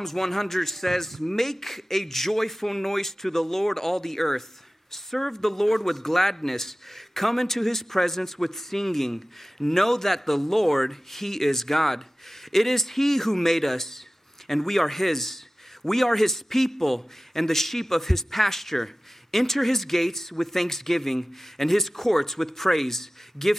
Psalms 100 says, Make a joyful noise to the Lord, all the earth. Serve the Lord with gladness. Come into his presence with singing. Know that the Lord, he is God. It is he who made us, and we are his. We are his people and the sheep of his pasture. Enter his gates with thanksgiving and his courts with praise. Give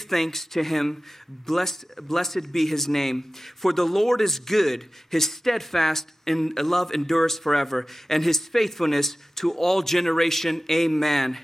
thanks to him. Blessed, blessed be his name. For the Lord is good, his steadfast love endures forever, and his faithfulness to all generation. Amen.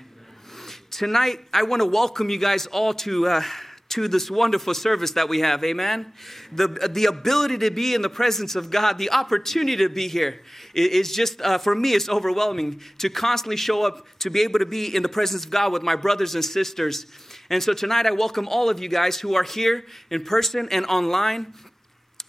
Tonight, I want to welcome you guys all to. Uh, to this wonderful service that we have. Amen. The, the ability to be in the presence of God, the opportunity to be here is just, uh, for me, it's overwhelming to constantly show up, to be able to be in the presence of God with my brothers and sisters. And so tonight, I welcome all of you guys who are here in person and online.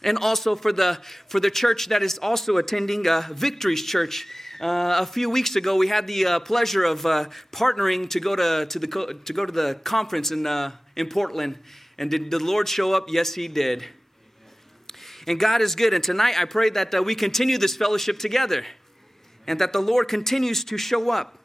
And also for the, for the church that is also attending uh, Victory's Church. Uh, a few weeks ago, we had the uh, pleasure of uh, partnering to go to, to, the, to go to the conference in, uh, in Portland. And did the Lord show up? Yes, He did. And God is good. And tonight I pray that uh, we continue this fellowship together and that the Lord continues to show up.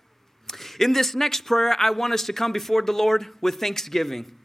In this next prayer, I want us to come before the Lord with thanksgiving.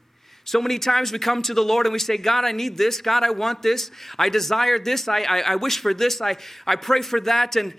So many times we come to the Lord and we say, God, I need this. God, I want this. I desire this. I, I, I wish for this. I, I pray for that. And,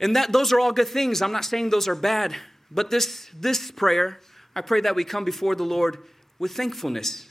and that, those are all good things. I'm not saying those are bad. But this, this prayer, I pray that we come before the Lord with thankfulness.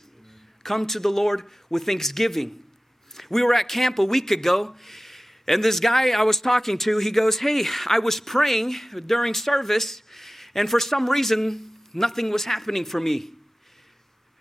Come to the Lord with thanksgiving. We were at camp a week ago, and this guy I was talking to, he goes, Hey, I was praying during service, and for some reason, nothing was happening for me.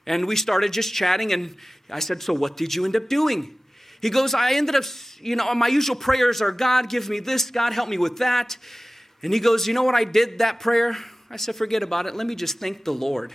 And we started just chatting, and I said, So what did you end up doing? He goes, I ended up, you know, my usual prayers are, God, give me this, God, help me with that. And he goes, You know what I did that prayer? I said, Forget about it. Let me just thank the Lord.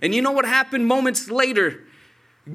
And you know what happened moments later?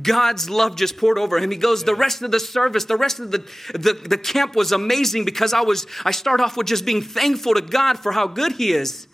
God's love just poured over him. He goes, the rest of the service, the rest of the, the, the camp was amazing because I was, I start off with just being thankful to God for how good he is.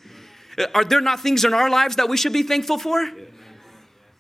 Are there not things in our lives that we should be thankful for?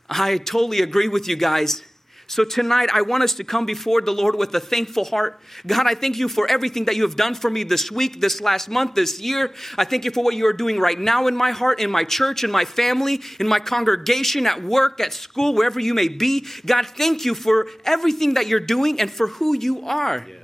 I totally agree with you guys. So tonight, I want us to come before the Lord with a thankful heart. God, I thank you for everything that you have done for me this week, this last month, this year. I thank you for what you are doing right now in my heart, in my church, in my family, in my congregation, at work, at school, wherever you may be. God, thank you for everything that you're doing and for who you are. Yes.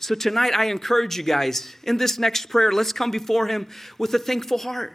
So tonight, I encourage you guys in this next prayer, let's come before Him with a thankful heart.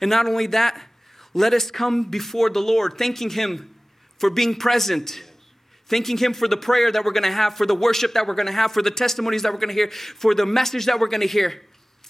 And not only that, let us come before the Lord, thanking Him for being present. Thanking Him for the prayer that we're gonna have, for the worship that we're gonna have, for the testimonies that we're gonna hear, for the message that we're gonna hear,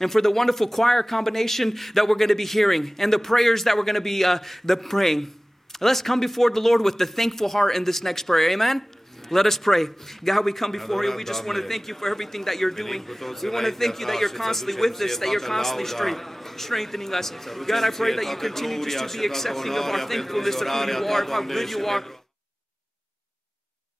and for the wonderful choir combination that we're gonna be hearing, and the prayers that we're gonna be uh, the praying. Let's come before the Lord with the thankful heart in this next prayer. Amen. Let us pray. God, we come before you. We just want to thank you for everything that you're doing. We want to thank you that you're constantly with us, that you're constantly strength, strengthening us. God, I pray that you continue just to be accepting of our thankfulness of who you are, of how good you are.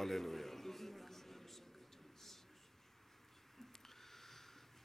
Aleluia.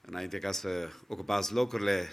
Înainte ca să ocupați locurile,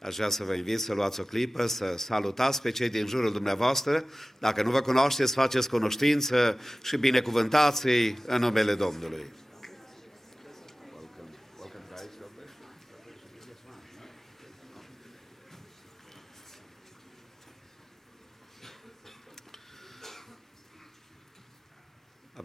aș vrea să vă invit să luați o clipă, să salutați pe cei din jurul dumneavoastră. Dacă nu vă cunoașteți, faceți cunoștință și binecuvântați-i în numele Domnului.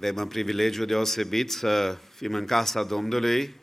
Avem un privilegiu deosebit să fim în casa Domnului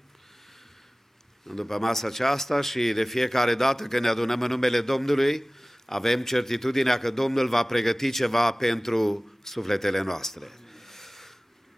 după masa aceasta și de fiecare dată când ne adunăm în numele Domnului, avem certitudinea că Domnul va pregăti ceva pentru sufletele noastre.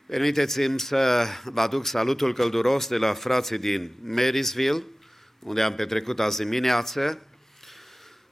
Permiteți-mi să vă aduc salutul călduros de la frații din Marysville, unde am petrecut azi dimineață.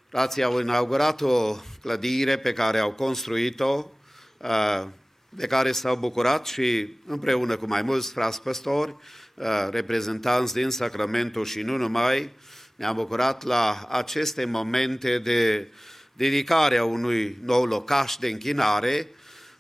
Frații au inaugurat o clădire pe care au construit-o, de care s-au bucurat și împreună cu mai mulți frați păstori, reprezentanți din Sacramento și nu numai, ne-am bucurat la aceste momente de dedicare a unui nou locaș de închinare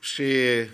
și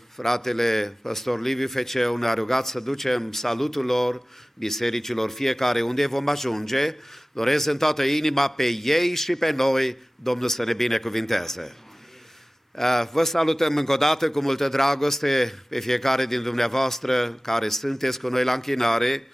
fratele păstor Liviu Feceu ne-a rugat să ducem salutul lor bisericilor fiecare unde vom ajunge. Doresc în toată inima pe ei și pe noi, Domnul să ne binecuvinteze. Uh, vă salutăm încă o dată cu multă dragoste pe fiecare din dumneavoastră care sunteți cu noi la închinare.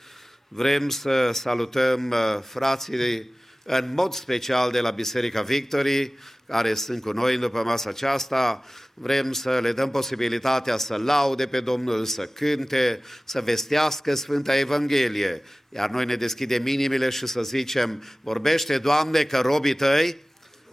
Vrem să salutăm uh, frații în mod special de la Biserica Victorii, care sunt cu noi după masa aceasta. Vrem să le dăm posibilitatea să laude pe Domnul, să cânte, să vestească Sfânta Evanghelie. Iar noi ne deschidem inimile și să zicem, vorbește, Doamne, că robii tăi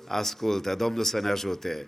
ascultă. Domnul să ne ajute.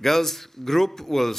Girls group will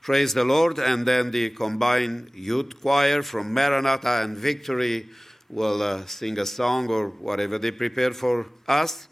praise the Lord, and then the combined youth choir from Maranatha and Victory will uh, sing a song or whatever they prepare for us.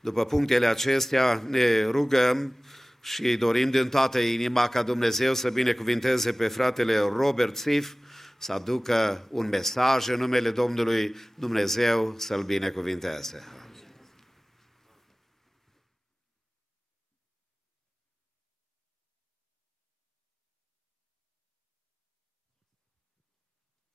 După punctele acestea ne rugăm și dorim din toată inima ca Dumnezeu să binecuvinteze pe fratele Robert Sif, să aducă un mesaj în numele Domnului Dumnezeu să-l binecuvinteze.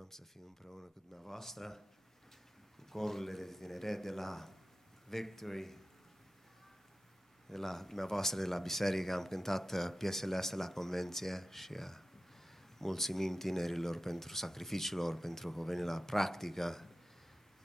Ne bucurăm să fim împreună cu dumneavoastră, cu corurile de tineret de la Victory, de la dumneavoastră de la biserică. Am cântat uh, piesele astea la convenție și uh, mulțumim tinerilor pentru sacrificiul lor, pentru că au venit la practică.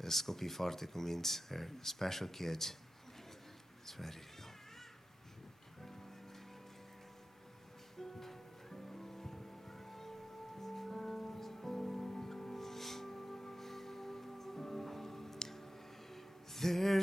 Sunt copii foarte cuminți, they're special kids. It's ready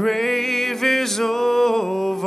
grave is overwhelmed.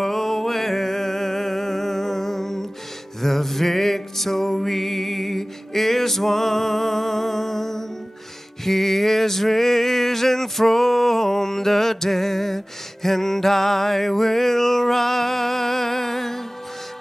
The victory is won. He is risen from the dead, and I will rise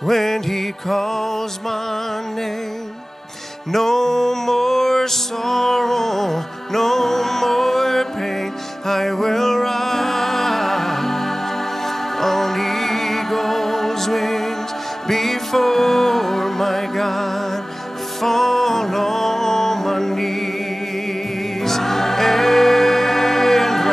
when He calls my name. No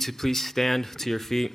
to please stand to your feet.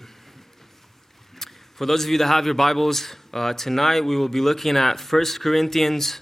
For those of you that have your Bibles, uh, tonight we will be looking at 1 Corinthians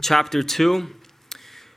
chapter 2,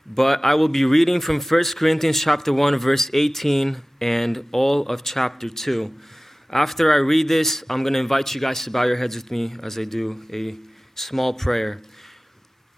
but I will be reading from 1 Corinthians chapter 1, verse 18, and all of chapter 2. After I read this, I'm going to invite you guys to bow your heads with me as I do a small prayer.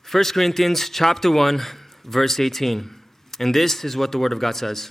1 Corinthians chapter 1, verse 18. And this is what the Word of God says.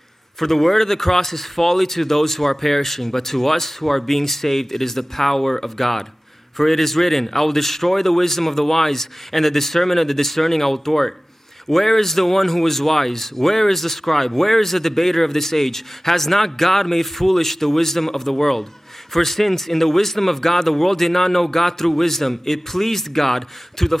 For the word of the cross is folly to those who are perishing, but to us who are being saved, it is the power of God. For it is written, I will destroy the wisdom of the wise, and the discernment of the discerning I will thwart. Where is the one who is wise? Where is the scribe? Where is the debater of this age? Has not God made foolish the wisdom of the world? For since in the wisdom of God the world did not know God through wisdom, it pleased God through the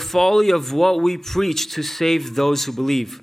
folly of what we preach to save those who believe.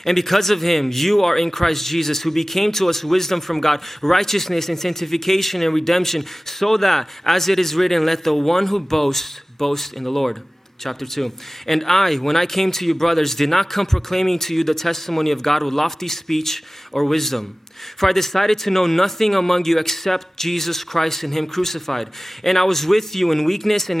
And because of him, you are in Christ Jesus, who became to us wisdom from God, righteousness and sanctification and redemption, so that, as it is written, let the one who boasts boast in the Lord. Chapter 2. And I, when I came to you, brothers, did not come proclaiming to you the testimony of God with lofty speech or wisdom. For I decided to know nothing among you except Jesus Christ and Him crucified. And I was with you in weakness and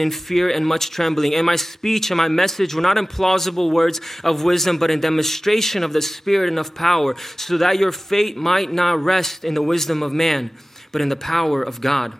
in fear and much trembling. And my speech and my message were not in plausible words of wisdom, but in demonstration of the Spirit and of power, so that your fate might not rest in the wisdom of man, but in the power of God.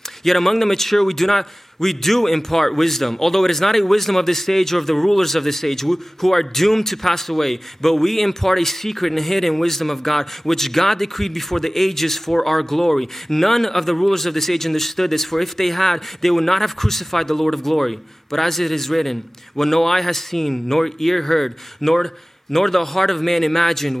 Yet among the mature, we do not we do impart wisdom, although it is not a wisdom of this age or of the rulers of this age who are doomed to pass away, but we impart a secret and hidden wisdom of God, which God decreed before the ages for our glory. None of the rulers of this age understood this, for if they had, they would not have crucified the Lord of glory. But as it is written, what no eye has seen, nor ear heard, nor, nor the heart of man imagined,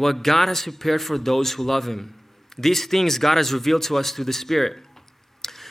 what God has prepared for those who love him. These things God has revealed to us through the Spirit.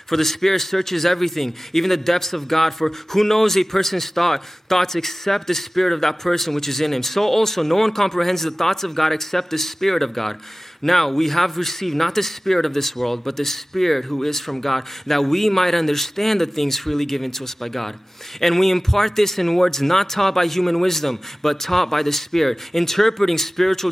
For the Spirit searches everything, even the depths of God. For who knows a person's thought, thoughts except the Spirit of that person which is in him? So also, no one comprehends the thoughts of God except the Spirit of God. Now we have received not the Spirit of this world, but the Spirit who is from God, that we might understand the things freely given to us by God. And we impart this in words not taught by human wisdom, but taught by the Spirit, interpreting spiritual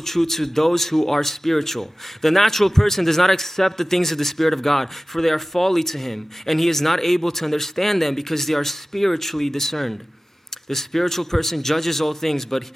truth to those who are spiritual. The natural person does not accept the things of the Spirit of God, for they are folly to him, and he is not able to understand them because they are spiritually discerned. The spiritual person judges all things, but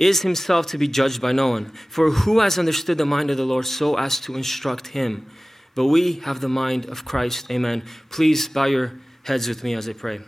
is himself to be judged by no one. For who has understood the mind of the Lord so as to instruct him? But we have the mind of Christ. Amen. Please bow your heads with me as I pray.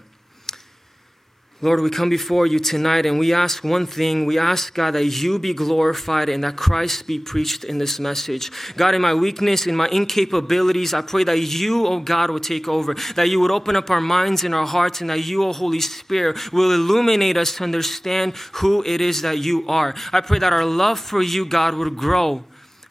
Lord, we come before you tonight and we ask one thing. We ask, God, that you be glorified and that Christ be preached in this message. God, in my weakness, in my incapabilities, I pray that you, oh God, would take over, that you would open up our minds and our hearts, and that you, oh Holy Spirit, will illuminate us to understand who it is that you are. I pray that our love for you, God, would grow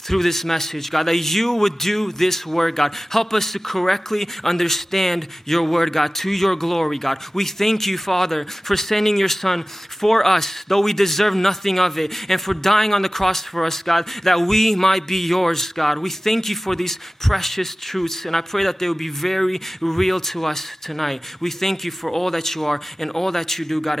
through this message, God, that you would do this word, God. Help us to correctly understand your word, God, to your glory, God. We thank you, Father, for sending your Son for us, though we deserve nothing of it, and for dying on the cross for us, God, that we might be yours, God. We thank you for these precious truths, and I pray that they will be very real to us tonight. We thank you for all that you are and all that you do, God,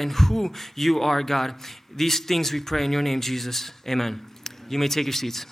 and who you are, God. These things we pray in your name, Jesus. Amen. You may take your seats.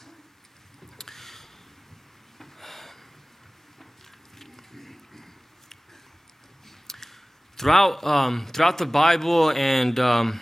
Throughout, um, throughout the Bible and um,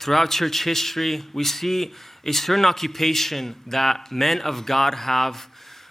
throughout church history, we see a certain occupation that men of God have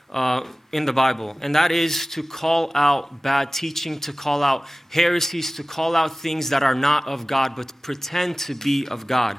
uh, in the Bible, and that is to call out bad teaching, to call out heresies, to call out things that are not of God but pretend to be of God.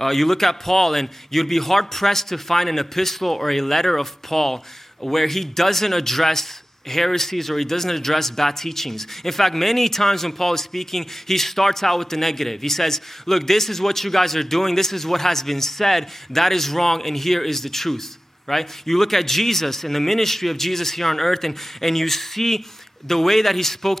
Uh, you look at Paul, and you'd be hard pressed to find an epistle or a letter of Paul where he doesn't address heresies or he doesn't address bad teachings. In fact, many times when Paul is speaking, he starts out with the negative. He says, Look, this is what you guys are doing, this is what has been said, that is wrong, and here is the truth. Right? You look at Jesus and the ministry of Jesus here on earth, and, and you see the way that he spoke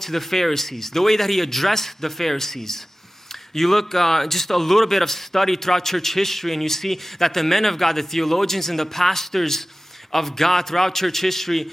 to the Pharisees, the way that he addressed the Pharisees. You look uh, just a little bit of study throughout church history, and you see that the men of God, the theologians, and the pastors of God throughout church history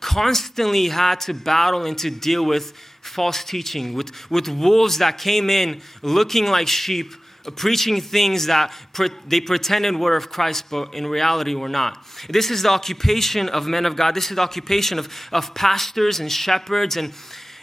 constantly had to battle and to deal with false teaching, with, with wolves that came in looking like sheep, preaching things that pre- they pretended were of Christ, but in reality were not. This is the occupation of men of God. This is the occupation of, of pastors and shepherds. And,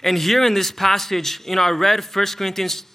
and here in this passage, you know, I read 1 Corinthians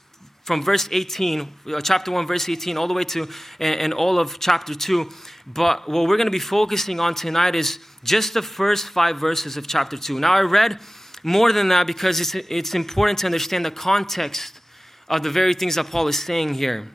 from verse 18, uh, chapter 1, verse 18, all the way to and, and all of chapter 2. But what we're going to be focusing on tonight is just the first five verses of chapter 2. Now, I read more than that because it's, it's important to understand the context of the very things that Paul is saying here.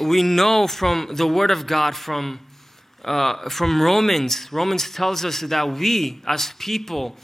We know from the Word of God, from, uh, from Romans, Romans tells us that we as people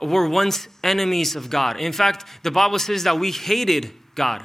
were once enemies of God. In fact, the Bible says that we hated God.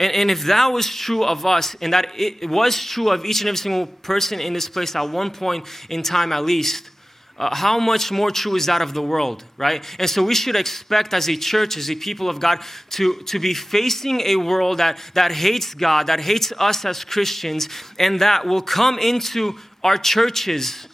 And, and if that was true of us, and that it was true of each and every single person in this place at one point in time at least, uh, how much more true is that of the world, right? And so we should expect as a church, as a people of God, to, to be facing a world that, that hates God, that hates us as Christians, and that will come into our churches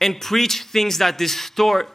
and preach things that distort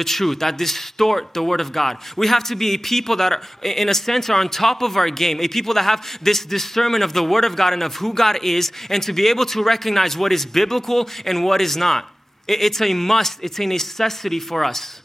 the truth, that distort the word of God. We have to be a people that are, in a sense, are on top of our game, a people that have this discernment of the word of God and of who God is, and to be able to recognize what is biblical and what is not. It's a must, it's a necessity for us.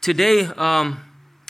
Today, um,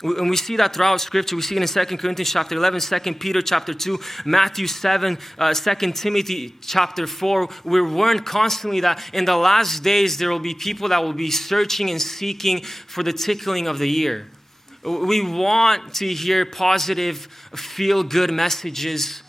and we see that throughout scripture. We see it in 2 Corinthians chapter 11, 2 Peter chapter 2, Matthew 7, uh, 2 Timothy chapter 4. We're warned constantly that in the last days there will be people that will be searching and seeking for the tickling of the ear. We want to hear positive, feel good messages.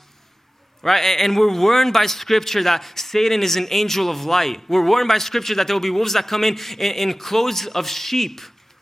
Right? And we're warned by Scripture that Satan is an angel of light. We're warned by Scripture that there will be wolves that come in in, in clothes of sheep.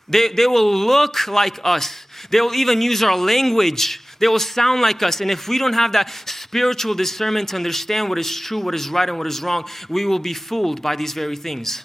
They, they will look like us. They will even use our language. They will sound like us. And if we don't have that spiritual discernment to understand what is true, what is right, and what is wrong, we will be fooled by these very things.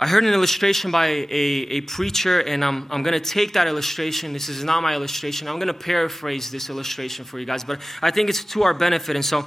I heard an illustration by a, a preacher, and I'm, I'm going to take that illustration. This is not my illustration. I'm going to paraphrase this illustration for you guys, but I think it's to our benefit. And so,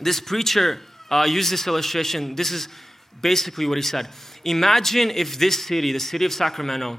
this preacher uh, used this illustration. This is basically what he said. Imagine if this city, the city of Sacramento,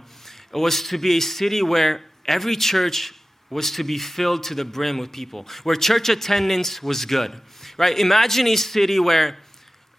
was to be a city where every church was to be filled to the brim with people, where church attendance was good, right? Imagine a city where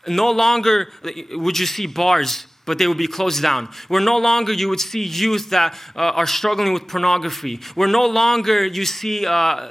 no longer would you see bars but they would be closed down. Where no longer you would see youth that uh, are struggling with pornography. Where no longer you see, uh,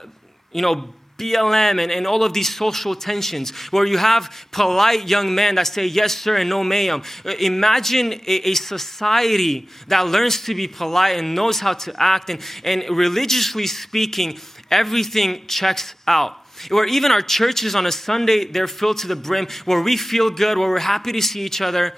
you know, BLM and, and all of these social tensions, where you have polite young men that say yes, sir, and no, ma'am. Uh, imagine a, a, society that learns to be polite and knows how to act, and, and religiously speaking, everything checks out. Where even our churches on a Sunday, they're filled to the brim, where we feel good, where we're happy to see each other,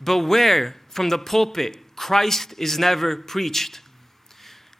but where from the pulpit, Christ is never preached.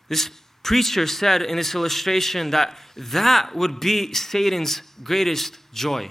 This preacher said in this illustration that that would be Satan's greatest joy.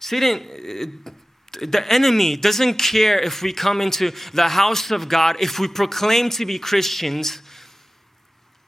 Satan, uh, the enemy, doesn't care if we come into the house of God, if we proclaim to be Christians,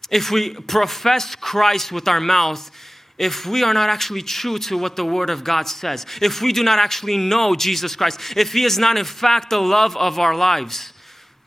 if we profess Christ with our mouth, if we are not actually true to what the Word of God says, if we do not actually know Jesus Christ, if He is not in fact the love of our lives.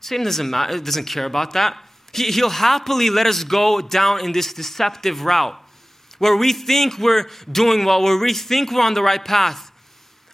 Satan doesn't, matter, doesn't care about that. He, he'll happily let us go down in this deceptive route where we think we're doing well, where we think we're on the right path.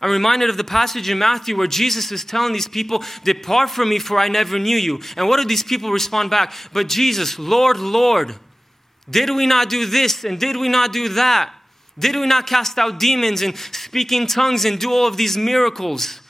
I'm reminded of the passage in Matthew where Jesus is telling these people, Depart from me, for I never knew you. And what do these people respond back? But Jesus, Lord, Lord, did we not do this and did we not do that? Did we not cast out demons and speak in tongues and do all of these miracles?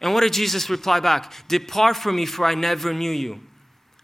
And what did Jesus reply back? Depart from me, for I never knew you.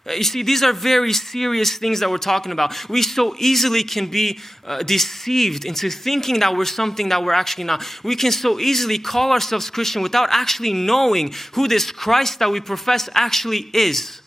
Uh, You see, these are very serious things that we're talking about. We so easily can be uh, deceived into thinking that we're something that we're actually not. We can so easily call ourselves Christian without actually knowing who this Christ that we profess actually is.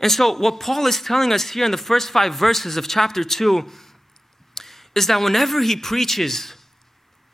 And so, what Paul is telling us here in the first five verses of chapter 2 is that whenever he preaches,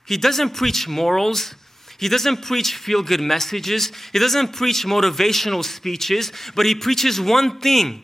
he doesn't preach morals, he doesn't preach feel good messages, he doesn't preach motivational speeches, but he preaches one thing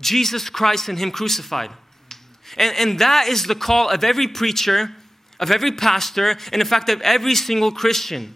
Jesus Christ and Him crucified. And, and that is the call of every preacher, of every pastor, and in fact, of every single Christian.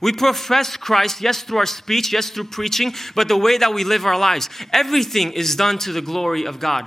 We profess Christ, yes, through our speech, yes, through preaching, but the way that we live our lives, everything is done to the glory of God.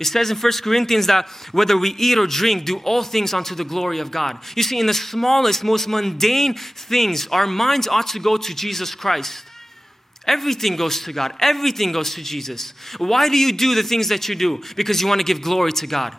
It says in 1 Corinthians that whether we eat or drink, do all things unto the glory of God. You see, in the smallest, most mundane things, our minds ought to go to Jesus Christ. Everything goes to God, everything goes to Jesus. Why do you do the things that you do? Because you want to give glory to God.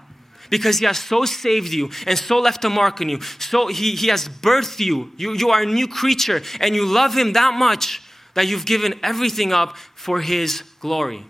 Because He has so saved you and so left a mark on you. So He, he has birthed you. you. You are a new creature and you love Him that much that you've given everything up for His glory.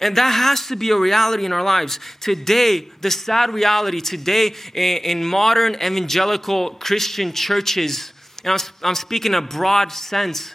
And that has to be a reality in our lives. Today, the sad reality today in, modern evangelical Christian churches, and I'm, I'm speaking in a broad sense,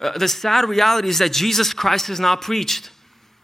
uh, the sad reality is that Jesus Christ is not preached.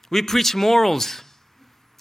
We preach morals.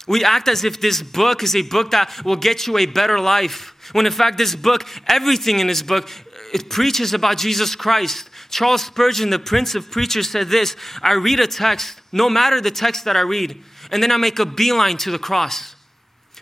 We act as if this book is a book that will get you a better life. When in fact, this book, everything in this book, it preaches about Jesus Christ. Charles Spurgeon, the prince of preachers, said this I read a text, no matter the text that I read, and then I make a beeline to the cross.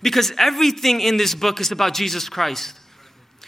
Because everything in this book is about Jesus Christ.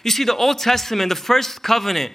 You see, the Old Testament, the first covenant,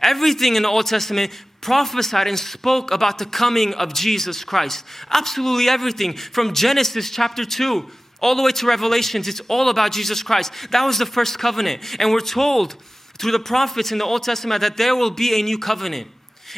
everything in the Old Testament prophesied and spoke about the coming of Jesus Christ. Absolutely everything. From Genesis chapter 2 all the way to Revelations, it's all about Jesus Christ. That was the first covenant. And we're told through the prophets in the Old Testament that there will be a new covenant.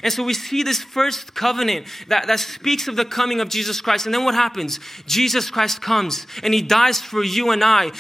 And so we see this first covenant that, that speaks of the coming of Jesus Christ. And then what happens? Jesus Christ comes and he dies for you and I,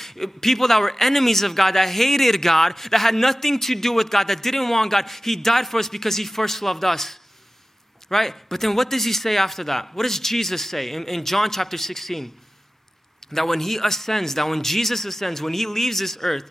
people that were enemies of God, that hated God, that had nothing to do with God, that didn't want God. He died for us because he first loved us. Right? But then what does he say after that? What does Jesus say in, in John chapter 16? That when he ascends, that when Jesus ascends, when he leaves this earth,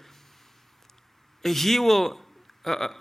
he will, uh, uh,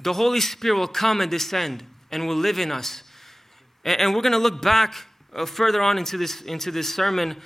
the Holy Spirit will come and descend and will live in us. And, and we're going to look back uh, further on into this, into this sermon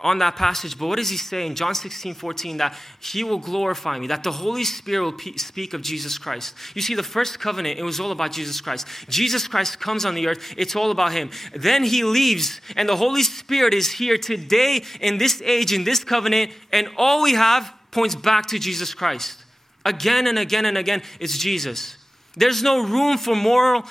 on that passage. But what does he say in John 16, 14? That he will glorify me, that the Holy Spirit will pe- speak of Jesus Christ. You see, the first covenant, it was all about Jesus Christ. Jesus Christ comes on the earth, it's all about him. Then he leaves, and the Holy Spirit is here today in this age, in this covenant, and all we have points back to Jesus Christ. Again and again and again, it's Jesus. There's no room for moral,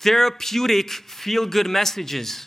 therapeutic, feel good messages.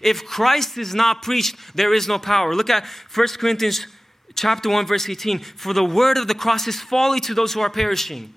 If Christ is not preached, there is no power. Look at 1 Corinthians chapter 1 verse 18. For the word of the cross is folly to those who are perishing.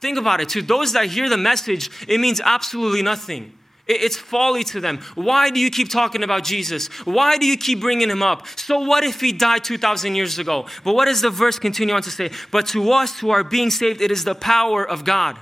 Think about it. To those that hear the message, it means absolutely nothing. It's folly to them. Why do you keep talking about Jesus? Why do you keep bringing him up? So, what if he died 2,000 years ago? But what does the verse continue on to say? But to us who are being saved, it is the power of God.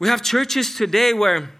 We have churches today where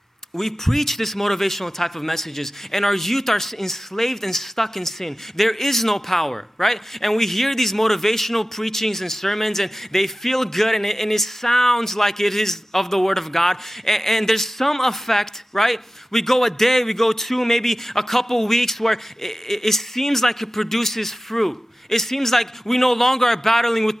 we preach this motivational type of messages, and our youth are enslaved and stuck in sin. There is no power, right? And we hear these motivational preachings and sermons, and they feel good, and it, and it sounds like it is of the Word of God. And, and there's some effect, right? We go a day, we go two, maybe a couple weeks where it, it seems like it produces fruit. It seems like we no longer are battling with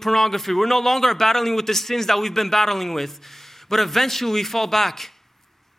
pornography. We're no longer battling with the sins that we've been battling with. But eventually we fall back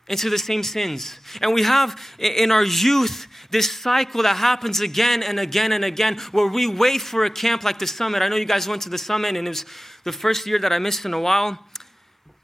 into the same sins. And we have in our youth this cycle that happens again and again and again where we wait for a camp like the summit. I know you guys went to the summit and it was the first year that I missed in a while.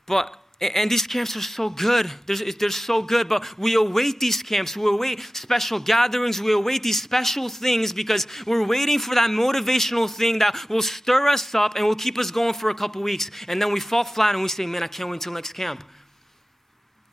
But and these camps are so good. They're, they're so good. But we await these camps. We await special gatherings. We await these special things because we're waiting for that motivational thing that will stir us up and will keep us going for a couple weeks. And then we fall flat and we say, man, I can't wait until next camp.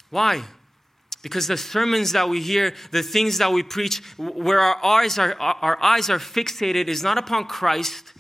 Why? Because the sermons that we hear, the things that we preach, where our eyes are, our eyes are fixated is not upon Christ,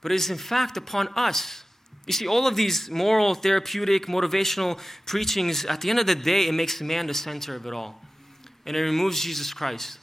but is in fact upon us. You see, all of these moral, therapeutic, motivational preachings, at the end of the day, it makes man the center of it all. And it removes Jesus Christ.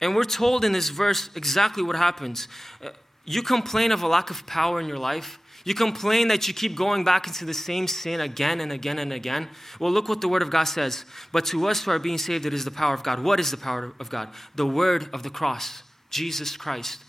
And we're told in this verse exactly what happens. Uh, You complain of a lack of power in your life. You complain that you keep going back into the same sin again and again and again. Well, look what the Word of God says. But to us who are being saved, it is the power of God. What is the power of God? The Word of the cross, Jesus Christ.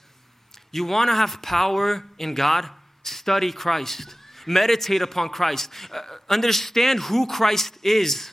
You want to have power in God? Study Christ. Meditate upon Christ. Uh, understand who Christ is.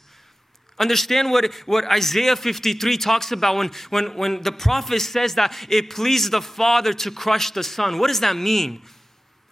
Understand what, what Isaiah 53 talks about when, when, when the prophet says that it pleased the Father to crush the Son. What does that mean?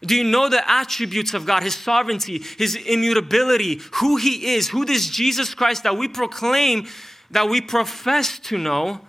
Do you know the attributes of God, His sovereignty, His immutability, who He is, who this Jesus Christ that we proclaim, that we profess to know?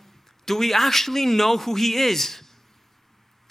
Do we actually know who He is?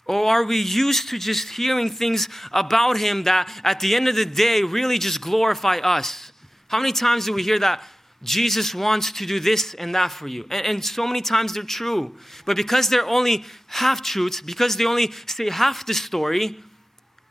Or are we used to just hearing things about Him that at the end of the day really just glorify us? How many times do we hear that Jesus wants to do this and that for you? And, and so many times they're true. But because they're only half truths, because they only say half the story,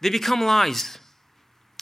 they become lies.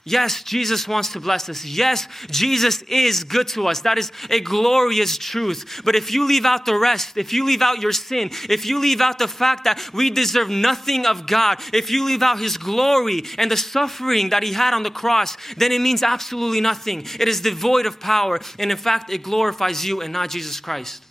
Yes, Jesus wants to bless us. Yes, Jesus is good to us. That is a glorious truth. But if you leave out the rest, if you leave out your sin, if you leave out the fact that we deserve nothing of God, if you leave out His glory and the suffering that He had on the cross, then it means absolutely nothing. It is devoid of power. And in fact, it glorifies you and not Jesus Christ.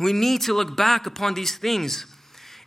We need to look back upon these things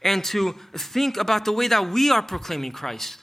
and to think about the way that we are proclaiming Christ.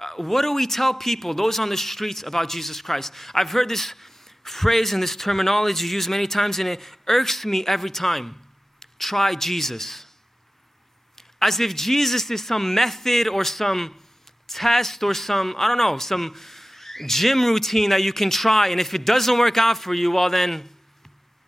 Uh, what do we tell people, those on the streets, about Jesus Christ? I've heard this phrase and this terminology used many times, and it irks me every time. Try Jesus. As if Jesus is some method or some test or some, I don't know, some gym routine that you can try, and if it doesn't work out for you, well, then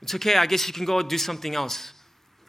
it's okay. I guess you can go do something else.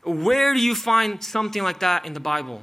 Where do you find something like that in the Bible?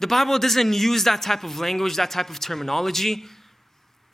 The Bible doesn't use that type of language, that type of terminology.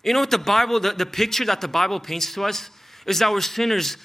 You know what the Bible, the, the picture that the Bible paints to us is that we're sinners,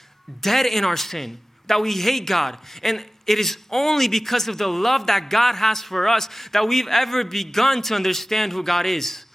dead in our sin, that we hate God. And it is only because of the love that God has for us that we've ever begun to understand who God is.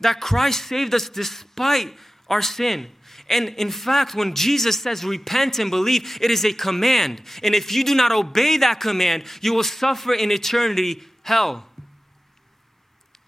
That Christ saved us despite our sin. And in fact, when Jesus says repent and believe, it is a command. And if you do not obey that command, you will suffer in eternity hell.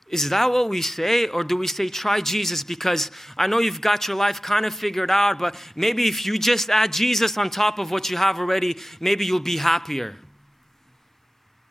Is that what we say? Or do we say, try Jesus because I know you've got your life kind of figured out, but maybe if you just add Jesus on top of what you have already, maybe you'll be happier?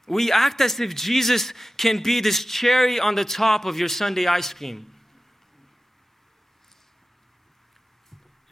We act as if Jesus can be this cherry on the top of your sundae ice cream.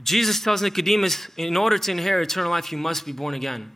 Jesus tells Nicodemus, in order to inherit eternal life, you must be born again.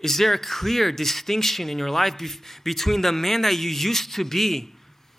Is there a clear distinction in your life be- between the man that you used to be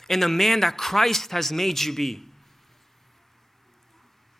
and the man that Christ has made you be?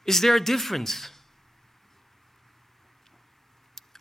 Is there a difference?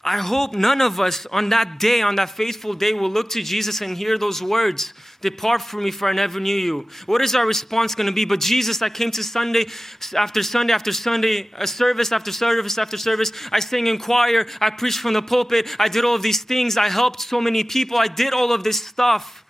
I hope none of us on that day, on that faithful day, will look to Jesus and hear those words Depart from me, for I never knew you. What is our response going to be? But Jesus, I came to Sunday after Sunday after Sunday, a service after service after service. I sang in choir. I preached from the pulpit. I did all of these things. I helped so many people. I did all of this stuff.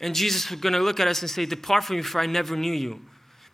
And Jesus was going to look at us and say, Depart from me, for I never knew you.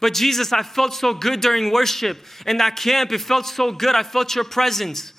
But Jesus, I felt so good during worship. In that camp, it felt so good. I felt your presence.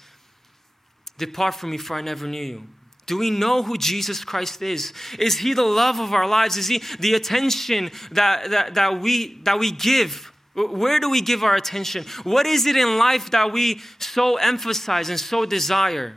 Depart from me, for I never knew you. Do we know who Jesus Christ is? Is he the love of our lives? Is he the attention that, that, that, we, that we give? Where do we give our attention? What is it in life that we so emphasize and so desire?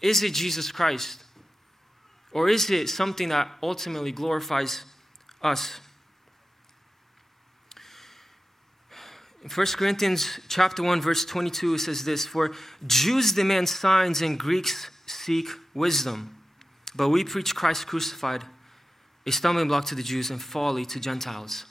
Is it Jesus Christ? Or is it something that ultimately glorifies us? In 1 Corinthians chapter 1 verse 22 it says this for Jews demand signs and Greeks seek wisdom but we preach Christ crucified a stumbling block to the Jews and folly to Gentiles.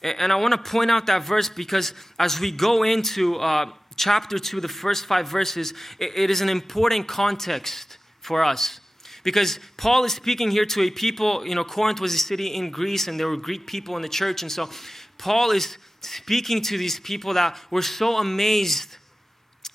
And I want to point out that verse because as we go into uh, chapter 2 the first 5 verses it is an important context for us. Because Paul is speaking here to a people, you know, Corinth was a city in Greece and there were Greek people in the church. And so Paul is speaking to these people that were so amazed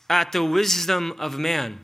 at the wisdom of man.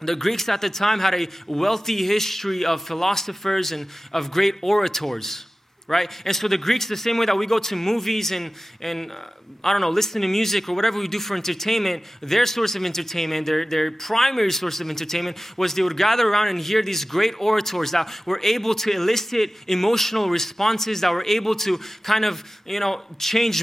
The Greeks at the time had a wealthy history of philosophers and of great orators, right? And so the Greeks, the same way that we go to movies and, and uh, I don't know, listen to music or whatever we do for entertainment, their source of entertainment, their, their primary source of entertainment was they would gather around and hear these great orators that were able to elicit emotional responses, that were able to kind of, you know, change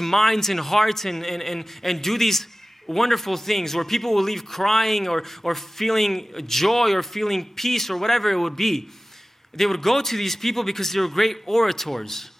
minds and hearts and, and, and, and do these wonderful things where people will leave crying or, or feeling joy or feeling peace or whatever it would be. They would go to these people because they were great orators.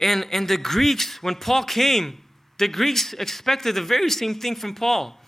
And, and the Greeks, when Paul came, the Greeks expected the very same thing from Paul.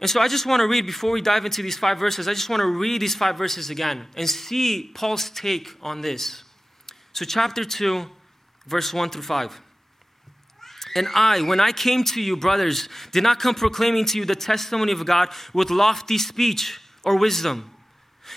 And so I just want to read, before we dive into these five verses, I just want to read these five verses again and see Paul's take on this. So, chapter 2, verse 1 through 5. And I, when I came to you, brothers, did not come proclaiming to you the testimony of God with lofty speech or wisdom.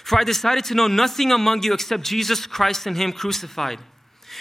For I decided to know nothing among you except Jesus Christ and Him crucified.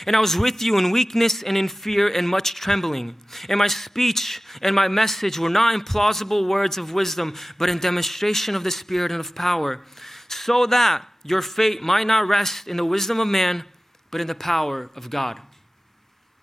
And I was with you in weakness and in fear and much trembling. And my speech and my message were not in plausible words of wisdom, but in demonstration of the Spirit and of power, so that your fate might not rest in the wisdom of man, but in the power of God.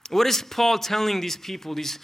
What is Paul telling these people, these,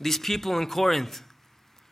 these people in Corinth?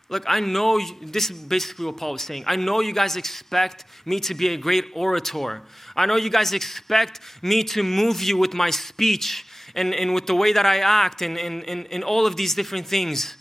Look, I know, you, this is basically what Paul was saying. I know you guys expect me to be a great orator. I know you guys expect me to move you with my speech and, and with the way that I act and, and, and, and all of these different things.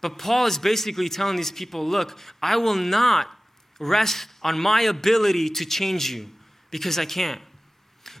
But Paul is basically telling these people look, I will not rest on my ability to change you because I can't.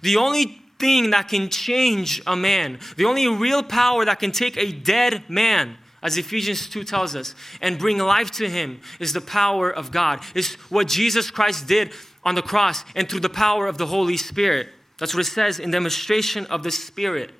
The only thing that can change a man, the only real power that can take a dead man, as Ephesians 2 tells us, and bring life to him is the power of God. Is what Jesus Christ did on the cross and through the power of the Holy Spirit. That's what it says in demonstration of the Spirit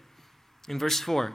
in verse 4.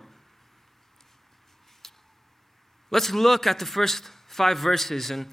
Let's look at the first five verses and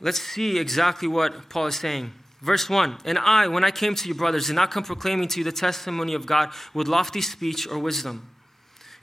let's see exactly what Paul is saying. Verse 1 And I, when I came to you, brothers, did not come proclaiming to you the testimony of God with lofty speech or wisdom.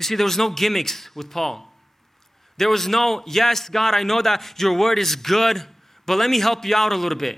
You see, there was no gimmicks with Paul. There was no, yes, God, I know that your word is good, but let me help you out a little bit.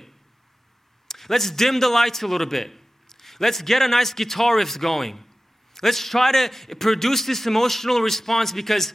Let's dim the lights a little bit. Let's get a nice guitar riff going. Let's try to produce this emotional response because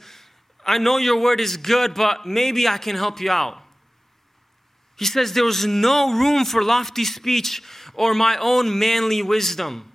I know your word is good, but maybe I can help you out. He says there was no room for lofty speech or my own manly wisdom.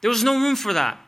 There was no room for that.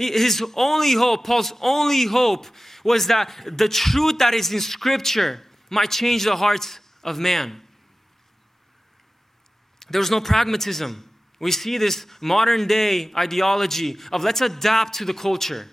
His only hope, Paul's only hope, was that the truth that is in Scripture might change the hearts of man. There was no pragmatism. We see this modern day ideology of let's adapt to the culture.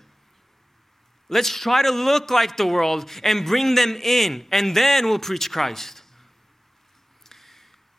Let's try to look like the world and bring them in, and then we'll preach Christ.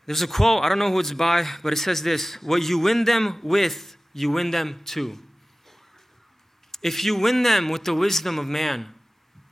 There's a quote, I don't know who it's by, but it says this What you win them with, you win them to. If you win them with the wisdom of man,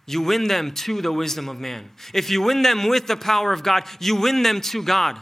you win them to the wisdom of man. If you win them with the power of God, you win them to God.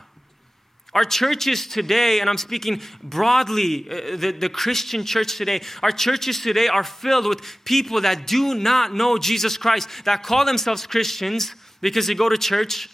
Our churches today, and I'm speaking broadly, uh, the, the Christian church today, our churches today are filled with people that do not know Jesus Christ, that call themselves Christians because they go to church,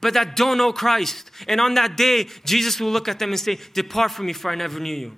but that don't know Christ. And on that day, Jesus will look at them and say, Depart from me, for I never knew you.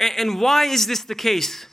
And, why is this the case?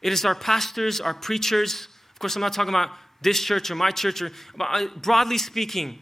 It is our pastors, our preachers. Of course, I'm not talking about this church or my church, or uh, broadly speaking,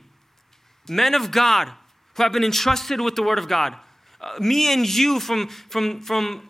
men of God who have been entrusted with the Word of God. Uh, me and you from, from, from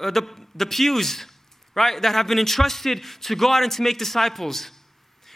uh, the, the pews, right, that have been entrusted to go out and to make disciples.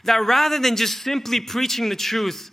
That rather than just simply preaching the truth,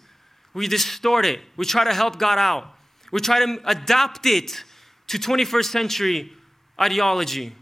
we distort it. We try to help God out. We try to adapt it to 21st century ideology.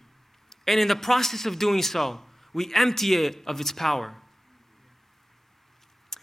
And in the process of doing so, we empty it of its power.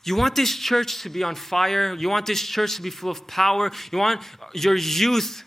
You want this church to be on fire. You want this church to be full of power. You want your youth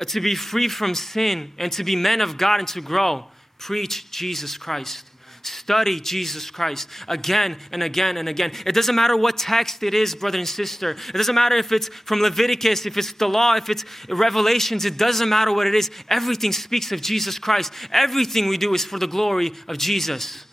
uh, to be free from sin and to be men of God and to grow. Preach Jesus Christ. Study Jesus Christ again and again and again. It doesn't matter what text it is, brother and sister. It doesn't matter if it's from Leviticus, if it's the law, if it's Revelations. It doesn't matter what it is. Everything speaks of Jesus Christ. Everything we do is for the glory of Jesus.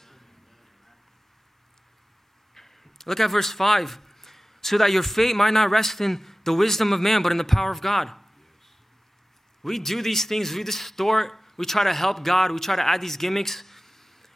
Look at verse 5. So that your faith might not rest in the wisdom of man, but in the power of God. We do these things, we distort, we try to help God, we try to add these gimmicks.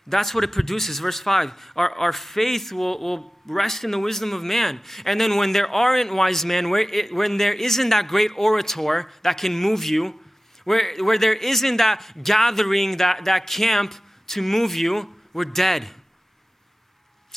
That's what it produces. Verse 5 Our, our faith will, will rest in the wisdom of man. And then when there aren't wise men, where it, when there isn't that great orator that can move you, where, where there isn't that gathering, that, that camp to move you, we're dead.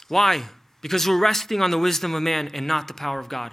Why? Because we're resting on the wisdom of man and not the power of God.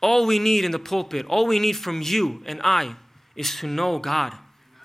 All we need in the pulpit, all we need from you and I is to know God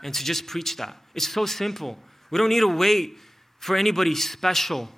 and to just preach that. It's so simple. We don't need to wait for anybody special.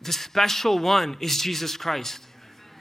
The special one is Jesus Christ.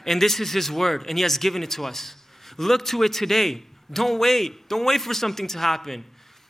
And this is His word, and He has given it to us. Look to it today. Don't wait. Don't wait for something to happen.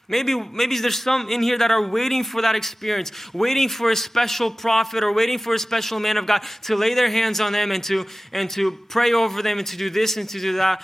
Maybe, maybe there's some in here that are waiting for that experience, waiting for a special prophet or waiting for a special man of God to lay their hands on them and to, and to pray over them and to do this and to do that.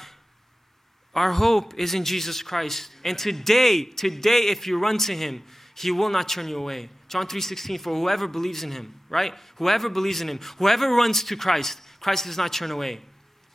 Our hope is in Jesus Christ. And today, today, if you run to Him, He will not turn you away. John 3:16, for whoever believes in Him, right? Whoever believes in Him, whoever runs to Christ, Christ does not turn away.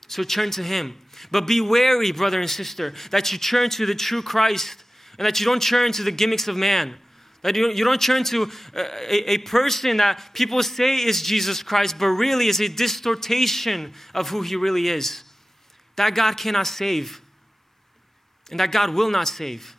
So turn to Him. But be wary, brother and sister, that you turn to the true Christ and that you don't turn to the gimmicks of man. That you, you don't turn to a, a person that people say is Jesus Christ, but really is a distortation of who he really is. That God cannot save, and that God will not save.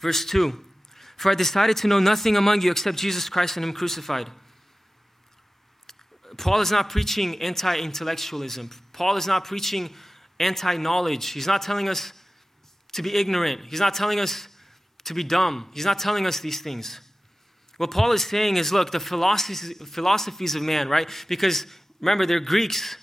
Verse 2 For I decided to know nothing among you except Jesus Christ and Him crucified. Paul is not preaching anti intellectualism. Paul is not preaching anti knowledge. He's not telling us to be ignorant. He's not telling us to be dumb. He's not telling us these things. What Paul is saying is look, the philosophies, of man, right? Because remember, they're Greeks.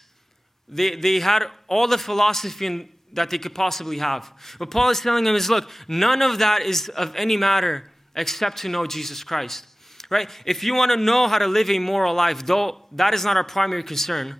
They, they had all the philosophy in, that they could possibly have. What Paul is telling them is look, none of that is of any matter except to know Jesus Christ. Right? If you want to know how to live a moral life, though that is not our primary concern,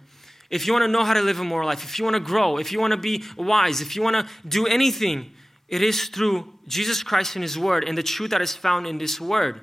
if you want to know how to live a moral life, if you want to grow, if you want to be wise, if you want to do anything, it is through Jesus Christ and His Word and the truth that is found in this Word.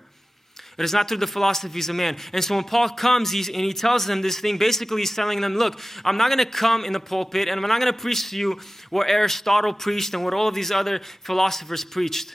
It is not through the philosophies of man. And so when Paul comes he's, and he tells them this thing, basically he's telling them, look, I'm not going to come in the pulpit and I'm not going to preach to you what Aristotle preached and what all of these other philosophers preached.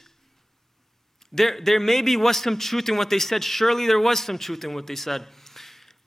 There, there maybe was some truth in what they said. Surely there was some truth in what they said.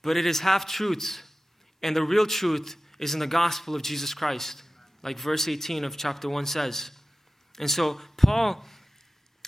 But it is half truths. And the real truth is in the gospel of Jesus Christ, like verse 18 of chapter 1 says. And so Paul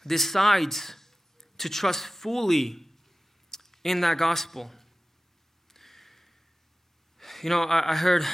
decides to trust fully in that gospel. You know, I, I, heard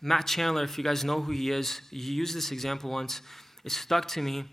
Matt Chandler, if you guys know who he is, he used this example once. It stuck to me.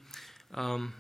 Um,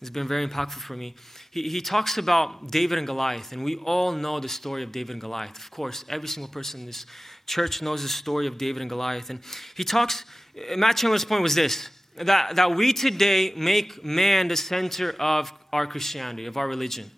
it's been very impactful for me. He, he talks about David and Goliath, and we all know the story of David and Goliath. Of course, every single person in this church knows the story of David and Goliath. And he talks, Matt Chandler's point was this that, that we today make man the center of our Christianity, of our religion.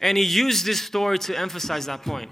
And he used this story to emphasize that point.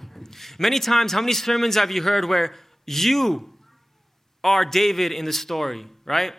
Many times, how many sermons have you heard where you are David in the story, right?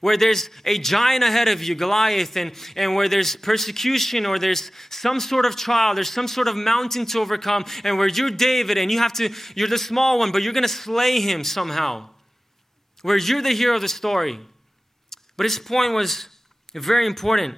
Where there's a giant ahead of you, Goliath, and, and where there's persecution or there's some sort of trial, there's some sort of mountain to overcome, and where you're David and you have to, you're the small one, but you're gonna slay him somehow. Where you're the hero of the story. But his point was very important.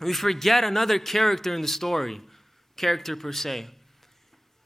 We forget another character in the story, character per se,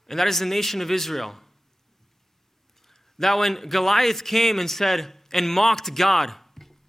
and that is the nation of Israel. That when Goliath came and said, and mocked God,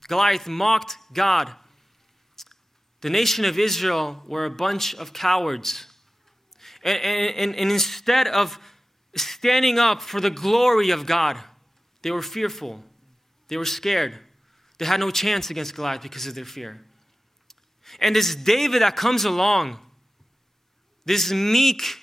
Goliath mocked God, the nation of Israel were a bunch of cowards. And, and, and, instead of standing up for the glory of God, they were fearful, they were scared. They had no chance against Goliath because of their fear. And this David that comes along, this meek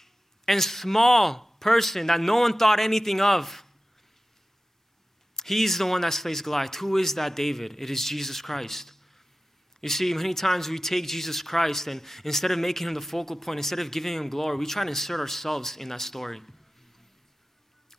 and small person that no one thought anything of, he's the one that slays Goliath. Who is that David? It is Jesus Christ. You see, many times we take Jesus Christ and instead of making him the focal point, instead of giving him glory, we try to insert ourselves in that story.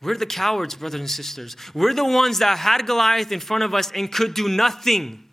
We're the cowards, brothers and sisters. We're the ones that had Goliath in front of us and could do nothing.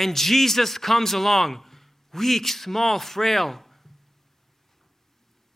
And Jesus comes along, weak, small, frail.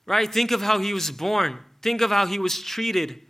Right? Think of how he was born. Think of how he was treated.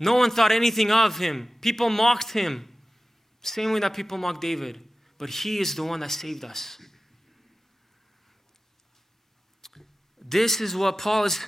No one thought anything of him. People mocked him. Same way that people mocked David. But he is the one that saved us. This is what Paul is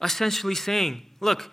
essentially saying. Look,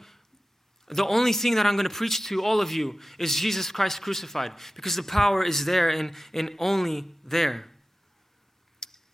the only thing that I'm going to preach to all of you is Jesus Christ crucified because the power is there and, and only there.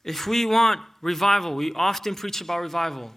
If we want revival, we often preach about revival.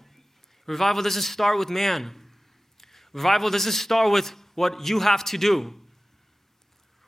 Revival doesn't start with man, revival doesn't start with what you have to do.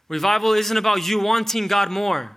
Revival isn't about you wanting God more.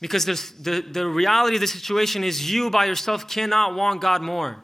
Because the, the reality of the situation is you by yourself cannot want God more.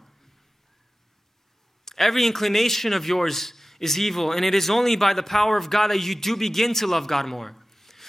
Every inclination of yours is evil, and it is only by the power of God that you do begin to love God more.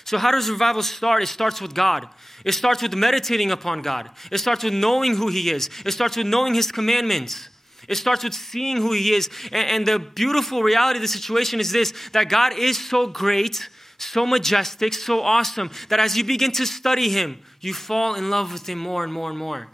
So, how does revival start? It starts with God. It starts with meditating upon God. It starts with knowing who He is. It starts with knowing His commandments. It starts with seeing who He is. And, and the beautiful reality of the situation is this that God is so great, so majestic, so awesome, that as you begin to study Him, you fall in love with Him more and more and more.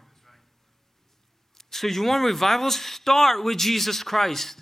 So, you want revival? Start with Jesus Christ.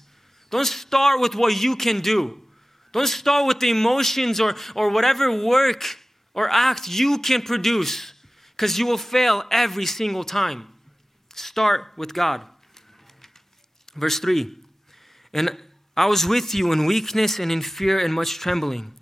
Don't start with what you can do. Don't start with the emotions or, or whatever work or act you can produce because you will fail every single time. Start with God. Verse 3 And I was with you in weakness and in fear and much trembling.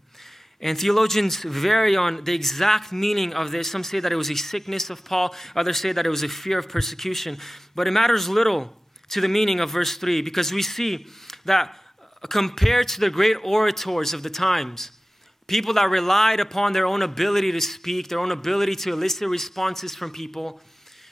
And theologians vary on the exact meaning of this. Some say that it was a sickness of Paul, others say that it was a fear of persecution. But it matters little to the meaning of verse 3 because we see that uh, compared to the great orators of the times, people that relied upon their own ability to speak, their own ability to elicit responses from people,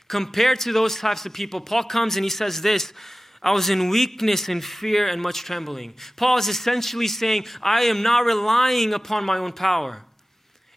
compared to those types of people, Paul comes and he says this I was in weakness and fear and much trembling. Paul is essentially saying, I am not relying upon my own power.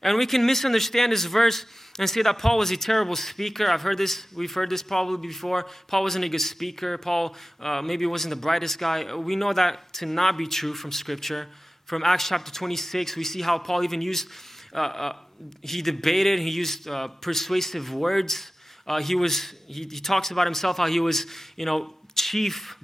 And we can misunderstand this verse and say that Paul was a terrible speaker. I've heard this, we've heard this probably before. Paul wasn't a good speaker. Paul uh, maybe wasn't the brightest guy. We know that to not be true from Scripture. From Acts chapter 26, we see how Paul even used, uh, uh, he debated, he used uh, persuasive words. Uh, he was, he, he talks about himself how he was, you know, chief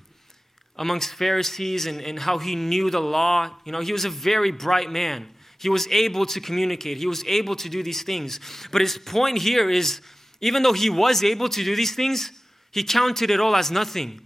amongst Pharisees and, and how he knew the law. You know, he was a very bright man. He was able to communicate, he was able to do these things. But his point here is even though he was able to do these things, he counted it all as nothing.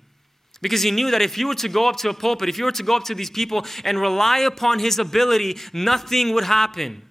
Because he knew that if you were to go up to a pulpit, if you were to go up to these people and rely upon his ability, nothing would happen.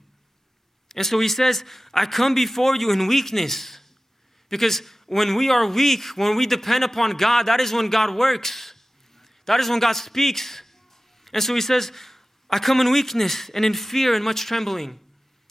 And so he says, I come before you in weakness. Because when we are weak, when we depend upon God, that is when God works. That is when God speaks. And so he says, I come in weakness and in fear and much trembling.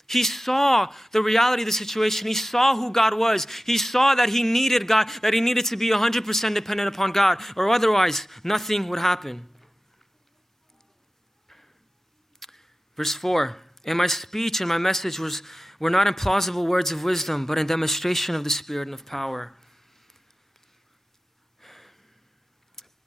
He saw the reality of the situation. He saw who God was. He saw that he needed God, that he needed to be 100% dependent upon God, or otherwise nothing would happen. Verse 4 And my speech and my message was, were not in plausible words of wisdom, but in demonstration of the Spirit and of power.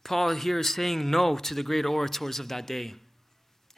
Paul here is saying no to the great orators of that day.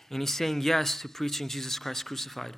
And he's saying yes to preaching Jesus Christ crucified.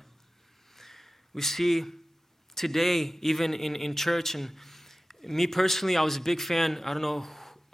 We see today, even in, in church, and me personally, I was a big fan. I don't know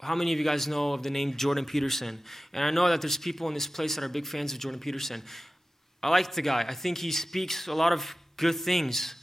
how many of you guys know of the name Jordan Peterson. And I know that there's people in this place that are big fans of Jordan Peterson. I like the guy, I think he speaks a lot of good things.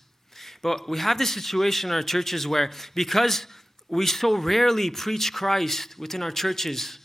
But we have this situation in our churches where, because we so rarely preach Christ within our churches,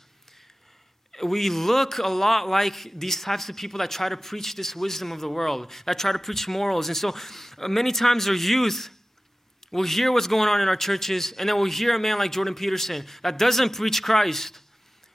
we look a lot like these types of people that try to preach this wisdom of the world, that try to preach morals. And so uh, many times our youth will hear what's going on in our churches, and then we'll hear a man like Jordan Peterson that doesn't preach Christ,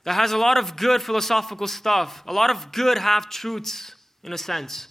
that has a lot of good philosophical stuff, a lot of good half truths in a sense,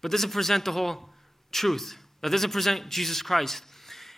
but doesn't present the whole truth, that doesn't present Jesus Christ.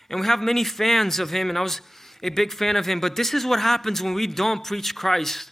And we have many fans of him, and I was a big fan of him, but this is what happens when we don't preach Christ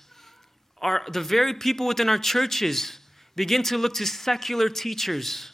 our, the very people within our churches begin to look to secular teachers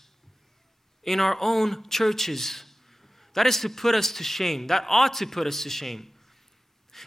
in our own churches. That is to put us to shame. That ought to put us to shame.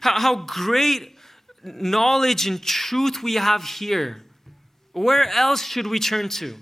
How, how great knowledge and truth we have here. Where else should we turn to?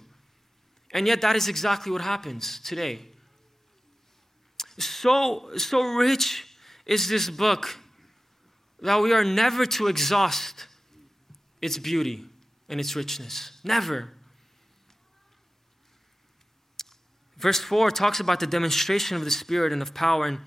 And yet, that is exactly what happens today. So, so rich is this book that we are never to exhaust its beauty and its richness. Never. Verse 4 talks about the demonstration of the Spirit and of power. And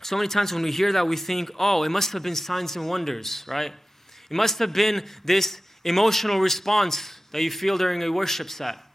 so many times when we hear that, we think, oh, it must have been signs and wonders, right? It must have been this emotional response that you feel during a worship set.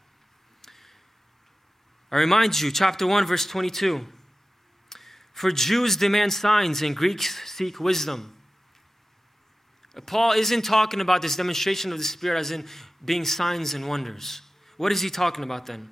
I remind you, chapter 1, verse 22. For Jews demand signs and Greeks seek wisdom. Paul isn't talking about this demonstration of the Spirit as in being signs and wonders. What is he talking about then?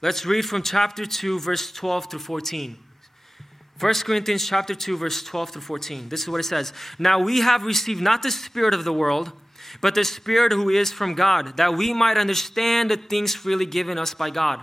Let's read from chapter 2, verse 12 through 14. 1 Corinthians chapter 2, verse 12 through 14. This is what it says. Now we have received not the Spirit of the world, but the Spirit who is from God, that we might understand the things freely given us by God.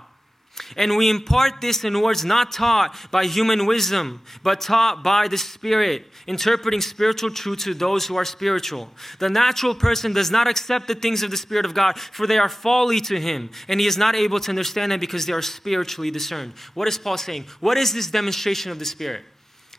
And we impart this in words not taught by human wisdom, but taught by the Spirit, interpreting spiritual truth to those who are spiritual. The natural person does not accept the things of the Spirit of God, for they are folly to him, and he is not able to understand them because they are spiritually discerned. What is Paul saying? What is this demonstration of the Spirit?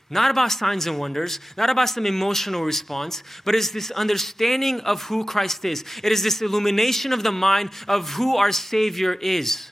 Not about signs and wonders, not about some emotional response, but it's this understanding of who Christ is. It is this illumination of the mind of who our Savior is.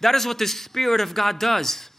That is what the Spirit of God does.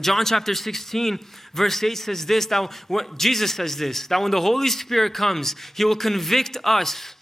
John chapter 16, verse 8 says this that what Jesus says this that when the Holy Spirit comes, he will convict us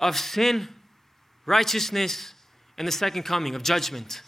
of sin, righteousness, and the second coming of judgment.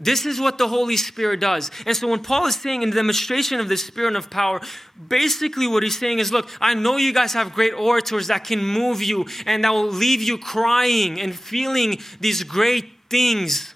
This is what the Holy Spirit does. And so when Paul is saying in the demonstration of the Spirit of power, basically what he's saying is look, I know you guys have great orators that can move you and that will leave you crying and feeling these great things.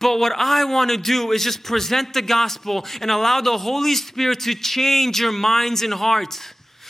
But what I want to do is just present the gospel and allow the Holy Spirit to change your minds and hearts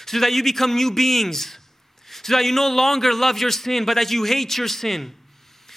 so that you become new beings. So that you no longer love your sin, but that you hate your sin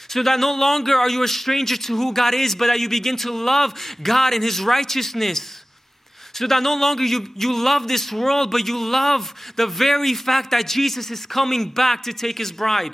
so that no longer are you a stranger to who God is, but that you begin to love God and His righteousness. So that no longer you, you love this world, but you love the very fact that Jesus is coming back to take His bride.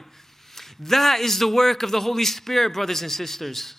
That is the work of the Holy Spirit, brothers and sisters.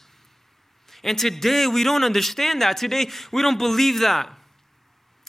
And today we don't understand that. Today we don't believe that.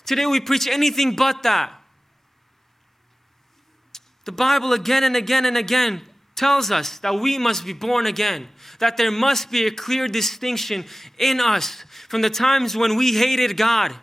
Today we preach anything but that. The Bible again and again and again tells us that we must be born again, that there must be a clear distinction in us from the times when we hated God.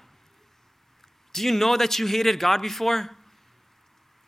Do you know that you hated God before?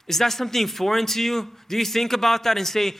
Is that something foreign to you? Do you think about that and say,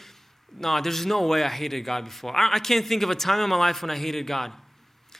no, there's no way I hated God before? I, can't think of a time in my life when I hated God.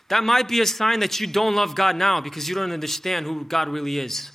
That might be a sign that you don't love God now because you don't understand who God really is.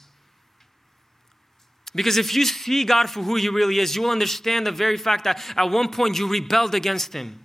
Because if you see God for who He really is, you will understand the very fact that at one point you rebelled against Him.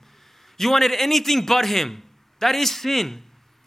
You wanted anything but Him. That is sin.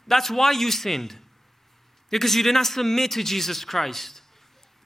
That's why you sinned. Because you did not submit to Jesus Christ,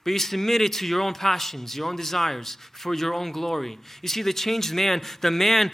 but you submitted to your own passions, your own desires, for your own glory. You see, the changed man, the man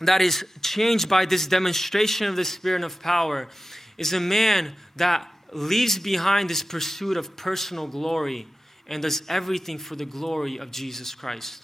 that is changed by this demonstration of the Spirit of power, is a man that leaves behind this pursuit of personal glory and does everything for the glory of Jesus Christ.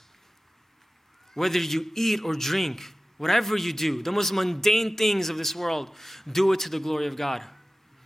Whether you eat or drink, whatever you do, the most mundane things of this world, do it to the glory of God.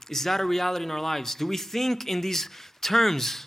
Is that a reality in our lives? Do we think in these terms?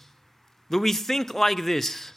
Do we think like this?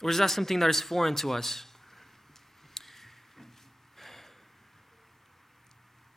Or is that something that is foreign to us?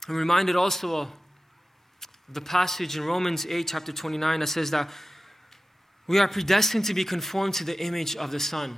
I'm reminded also of the passage in Romans 8, chapter 29, that says that we are predestined to be conformed to the image of the Son.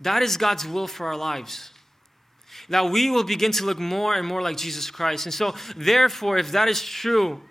That is God's will for our lives. That we will begin to look more and more like Jesus Christ. And so, therefore, if that is true,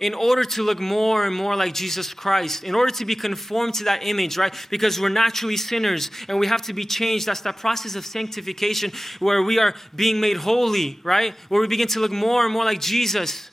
in order to look more and more like Jesus Christ, in order to be conformed to that image, right? Because we're naturally sinners and we have to be changed. That's that process of sanctification where we are being made holy, right? Where we begin to look more and more like Jesus.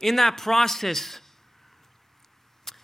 In that process,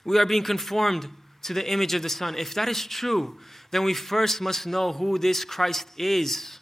we are being conformed to the image of the Son. If that is true, then we first must know who this Christ is.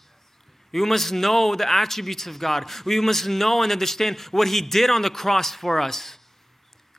We must know the attributes of God. We must know and understand what He did on the cross for us.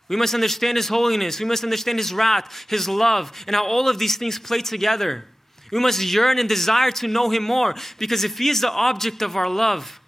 We must understand His holiness. We must understand His wrath, His love, and how all of these things play together. We must yearn and desire to know Him more because if He is the object of our love,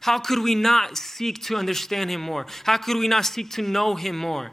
How could we not seek to understand Him more? How could we not seek to know Him more?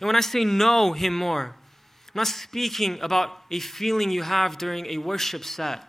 And when I say know Him more, I'm not speaking about a feeling you have during a worship set,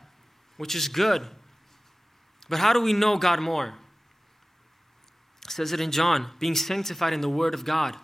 which is good. But how do we know God more? It says it in John, being sanctified in the Word of God,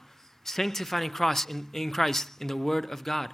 sanctified in Christ, in, in Christ, in the Word of God.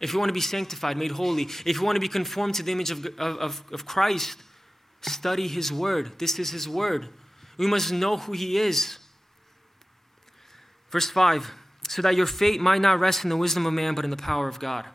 If you want to be sanctified, made holy, if you want to be conformed to the image of, of, of Christ, study His Word. This is His Word. We must know who He is. Verse 5 so that your faith might not rest in the wisdom of man, but in the power of God.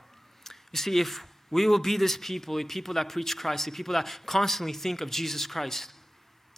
You see, if we will be this people, a people that preach Christ, a people that constantly think of Jesus Christ,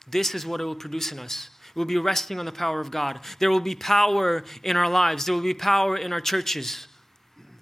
this is what it will produce in us. It will be resting on the power of God. There will be power in our lives, there will be power in our churches.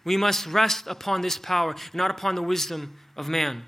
We must rest upon this power, not upon the wisdom of man.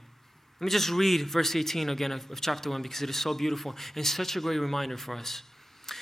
Let me just read verse 18 again of, of chapter 1 because it is so beautiful and such a great reminder for us.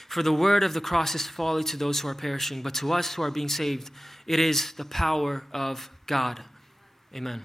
For the word of the cross is folly to those who are perishing, but to us who are being saved, it is the power of God. Amen.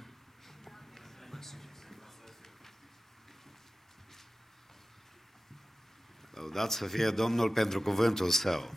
Lăudați să fie Domnul pentru cuvântul Său.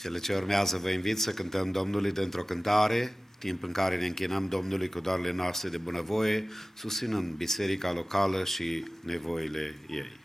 Cele ce urmează vă invit să cântăm Domnului dintr-o cântare, timp în care ne închinăm Domnului cu doarele noastre de bunăvoie, susținând biserica locală și nevoile ei.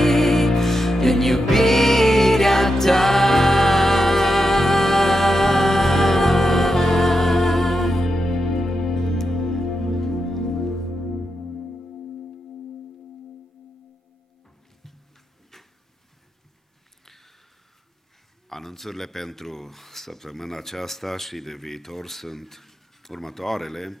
Aceasta și de viitor sunt următoarele.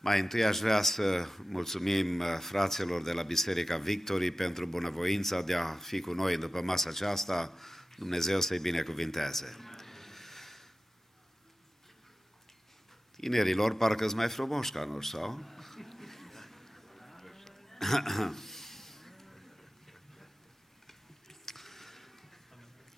Mai întâi aș vrea să mulțumim uh, fraților de la Biserica Victorii pentru bunăvoința de a fi cu noi după masa aceasta. Dumnezeu să-i binecuvinteze. Tinerilor parcă sunt mai frumoși ca noi, sau?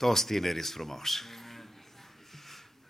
Toți tinerii sunt frumoși.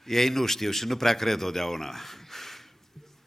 Ei nu știu și nu prea cred totdeauna.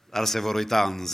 Dar se vor uita în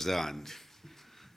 10-20 de ani.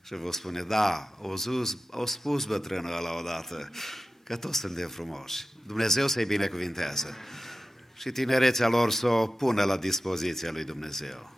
Și vă spune, da, au, zis, au spus bătrânul ăla odată că toți suntem frumoși. Dumnezeu să-i binecuvinteze. Și tinerețea lor să o pună la dispoziția lui Dumnezeu.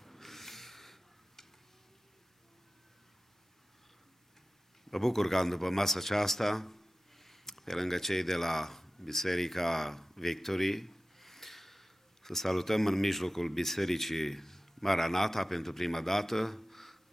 Mă bucur că după masa aceasta, pe lângă cei de la Biserica Victorii, să salutăm în mijlocul Bisericii Maranata pentru prima dată,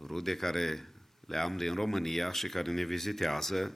rude care le am din România și care ne vizitează,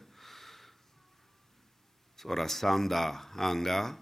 sora Sanda Anga,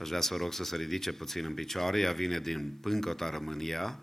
aș vrea să o rog să se ridice puțin în picioare, ea vine din Pâncota, România,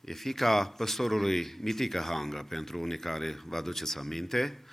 e fica păstorului Mitică Hanga, pentru unii care vă aduceți aminte,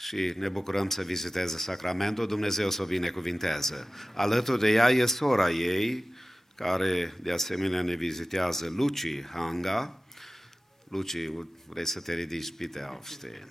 și ne bucurăm să viziteze Sacramentul, Dumnezeu să o binecuvinteze. Alături de ea e sora ei, care de asemenea ne vizitează, Luci Hanga. Luci, vrei să te ridici, Pite Aufstehen.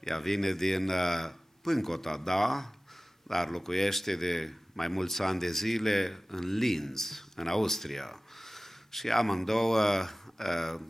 Ea vine din uh, Pâncota, da, dar locuiește de mai mulți ani de zile în Linz, în Austria. Și amândouă uh,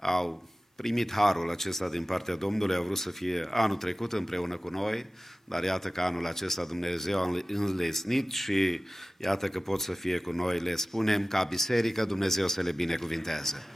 au primit harul acesta din partea Domnului, au vrut să fie anul trecut împreună cu noi, dar iată că anul acesta Dumnezeu a înlesnit și iată că pot să fie cu noi. Le spunem ca biserică Dumnezeu să le binecuvinteze.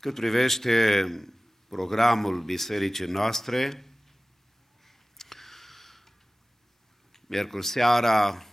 Cât privește programul bisericii noastre, miercuri seara,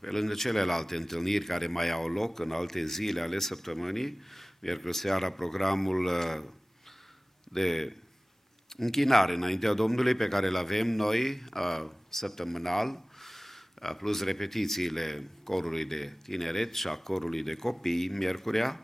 pe lângă celelalte întâlniri care mai au loc în alte zile ale săptămânii, miercuri seara programul uh, de închinare înaintea Domnului pe care îl avem noi uh, săptămânal, uh, plus repetițiile corului de tineret și a corului de copii, miercurea.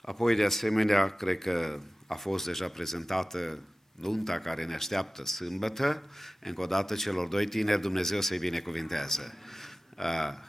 Apoi, de asemenea, cred că a fost deja prezentată nunta care ne așteaptă sâmbătă, încă o dată celor doi tineri, Dumnezeu să-i binecuvinteze.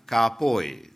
Ca apoi,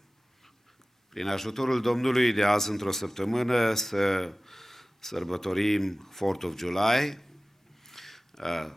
prin ajutorul Domnului de azi într-o săptămână să sărbătorim 4th of July, uh,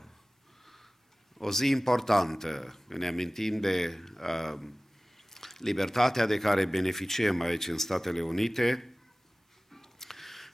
o zi importantă. Ne amintim de uh, libertatea de care beneficiem aici în Statele Unite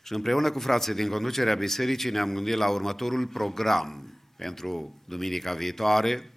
și împreună cu frații din conducerea bisericii ne-am gândit la următorul program pentru duminica viitoare.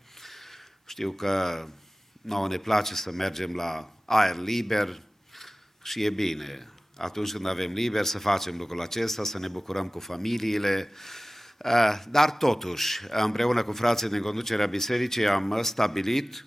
Știu că nouă ne place să mergem la aer liber, și e bine. Atunci când avem liber să facem lucrul acesta, să ne bucurăm cu familiile, eh, dar totuși, împreună cu frații din conducerea bisericii, am stabilit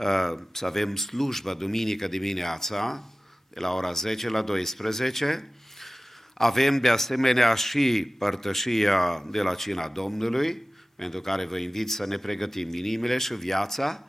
eh, să avem slujbă duminică dimineața, de la ora 10 la 12. Avem de asemenea și părtășia de la Cina Domnului, pentru care vă invit să ne pregătim inimile și viața,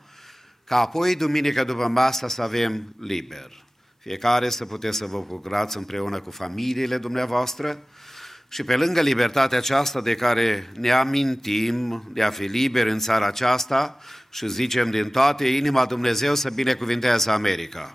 ca apoi, duminică după masa, să avem liber. Fiecare să puteți să vă bucurați împreună cu familiile dumneavoastră și pe lângă libertatea aceasta de care ne amintim de a fi liberi în țara aceasta și zicem din toate inima Dumnezeu să binecuvinteze America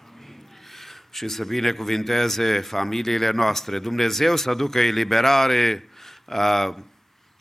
și să binecuvinteze familiile noastre. Dumnezeu să aducă eliberare a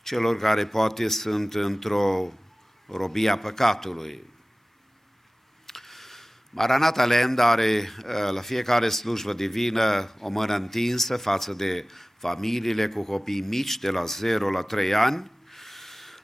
celor care poate sunt într-o robia păcatului. Maranata Land are uh, la fiecare slujbă divină o mână întinsă față de familiile cu copii mici de la 0 la 3 ani.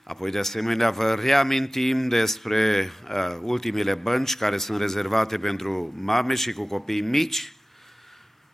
Apoi, de asemenea, vă reamintim despre uh, ultimile bănci care sunt rezervate pentru mame și cu copii mici.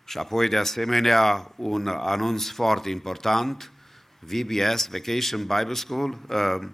Și apoi, de asemenea, un anunț foarte important, VBS, Vacation Bible School, uh,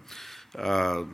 uh,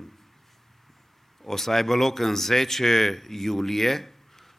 o să aibă loc în 10 iulie,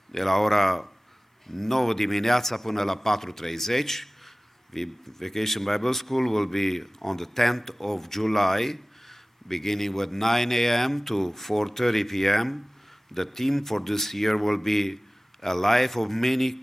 de la ora 9 dimineața până la 4.30. Vacation Bible School will be on the 10th of July, beginning with 9 a.m. to 4.30 p.m. The theme for this year will be A Life of Many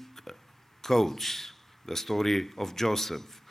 Coats, the story of Joseph.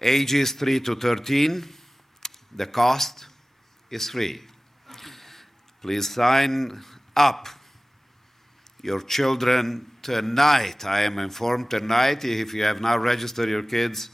Ages 3 to 13, the cost is free. Please sign up your children tonight. I am informed tonight. If you have not registered your kids,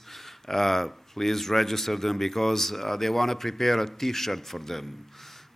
uh, please register them because uh, they want to prepare a t shirt for them,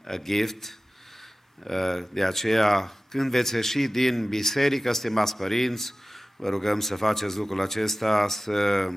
a gift. Uh, de aceea, când veți ieși din biserică, stimați părinți, vă rugăm să faceți lucrul acesta, să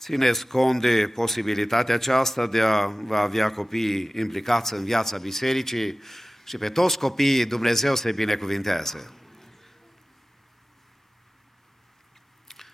țineți cont de posibilitatea aceasta de a vă avea copii implicați în viața bisericii și pe toți copiii Dumnezeu să-i binecuvintează.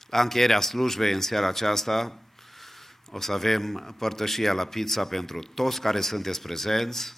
La încheierea slujbei în seara aceasta o să avem părtășia la pizza pentru toți care sunteți prezenți,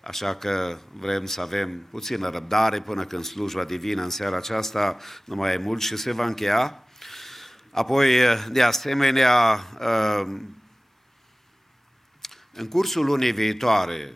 așa că vrem să avem puțină răbdare până când slujba divină în seara aceasta nu mai e mult și se va încheia. Apoi, de asemenea, în cursul lunii viitoare,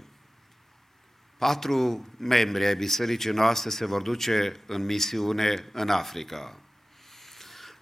patru membri ai bisericii noastre se vor duce în misiune în Africa.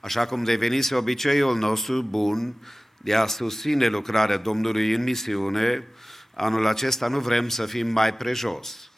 Așa cum devenise obiceiul nostru bun de a susține lucrarea Domnului în misiune, anul acesta nu vrem să fim mai prejos.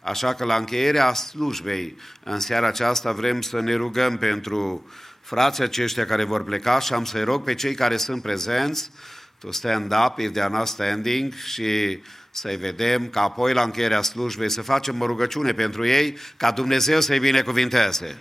Așa că la încheierea slujbei în seara aceasta vrem să ne rugăm pentru frații aceștia care vor pleca și am să-i rog pe cei care sunt prezenți to stand up if they are not standing și să-i vedem ca apoi la încheierea slujbei să facem o rugăciune pentru ei ca Dumnezeu să-i binecuvinteze.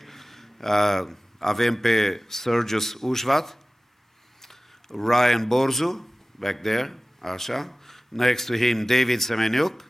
Uh, avem pe Sergius Ușvat, Ryan Borzu, back there, așa, next to him David Semeniuc,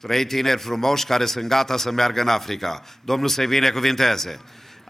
trei tineri frumoși care sunt gata să meargă în Africa. Domnul să-i binecuvinteze.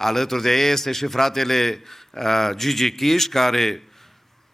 Alături de ei este și fratele uh, Gigi Kish, care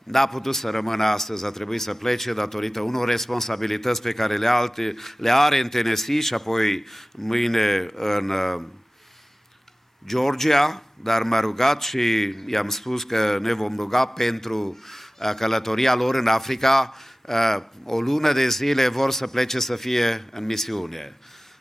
n-a putut să rămână astăzi, a trebuit să plece datorită unor responsabilități pe care le, alte, le are în Tennessee și apoi mâine în uh, Georgia, dar m-a rugat și i-am spus că ne vom ruga pentru uh, călătoria lor în Africa. Uh, o lună de zile vor să plece să fie în misiune.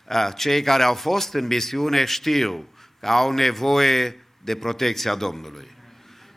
Uh, cei care au fost în misiune știu că au nevoie de protecția Domnului.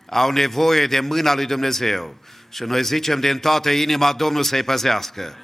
Au nevoie de mâna lui Dumnezeu. Și noi zicem din toată inima Domnul să-i păzească.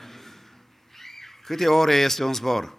Câte ore este un zbor?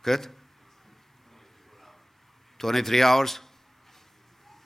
Cât? 23 hours?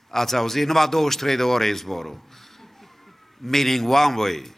Ați auzit? Numai 23 de ore e zborul. Meaning one way.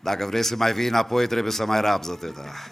Dacă vrei să mai vii înapoi, trebuie să mai rabzi atâta.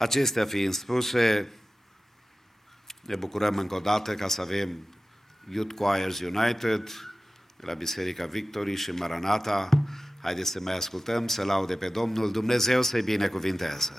Acestea fiind spuse, ne bucurăm încă o dată ca să avem Youth Choirs United de la Biserica Victory și Maranata. Haideți să mai ascultăm, să laude pe Domnul, Dumnezeu să-i binecuvinteze.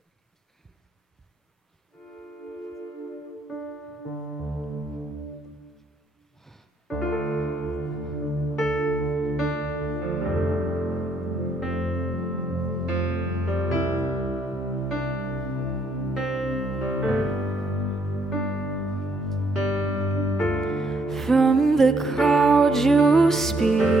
the cloud you speak.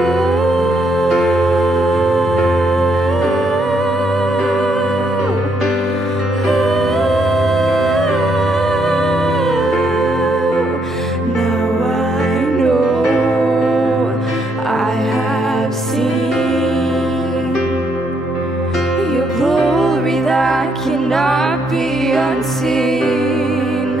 cannot be unseen.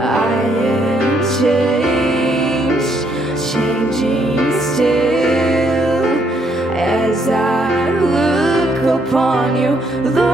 I am changed, changing still as I look upon you, Lord.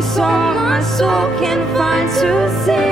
only song my soul can find to sing.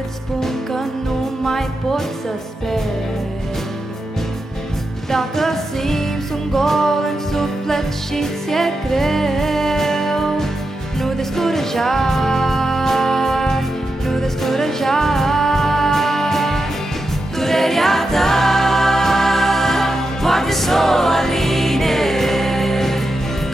Vechi îți spun că nu mai pot să sper. Dacă simți un gol în suflet și ți-e greu Nu descuraja, nu descuraja Durerea ta poate să o aline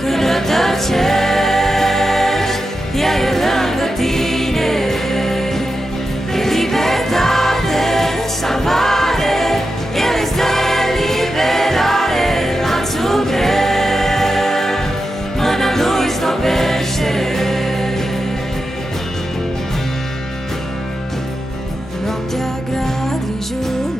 Când rătăcești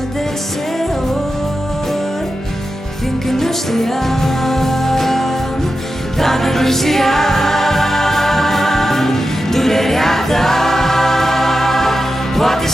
închise adeseori Fiindcă nu știam Dar noi nu știam Durerea ta Poate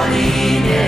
aline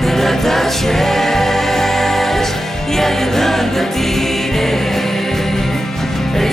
Când rătăcești El e lângă tine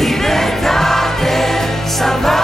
libertate, salvare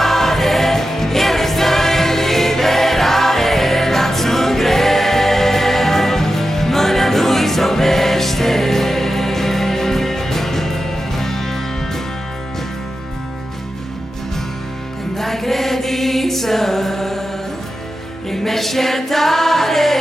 Primești iertare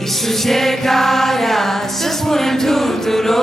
Iisus e calea Să spunem tuturor.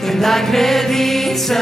Când ai credință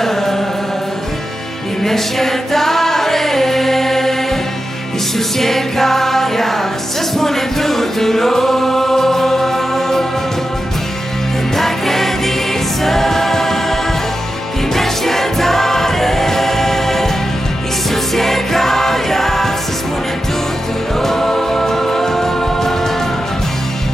Primești iertare. Iisus e calea Să spunem tuturor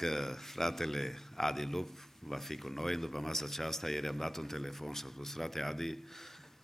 că fratele Adi Lup va fi cu noi după masa aceasta, ieri am dat un telefon și am spus, frate Adi,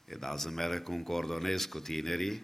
it doesn't matter cum coordonezi cu tinerii,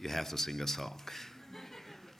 you have to sing a song.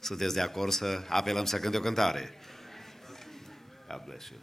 Sunteți de acord să apelăm să cânte o cântare? God bless you.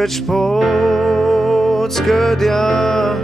Căci poți cădea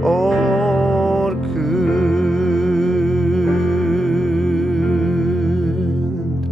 oricând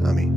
Amin.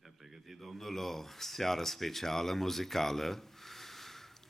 Ne-a pregătit Domnul o seară specială, muzicală.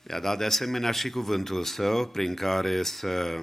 Mi-a dat de asemenea și cuvântul său prin care să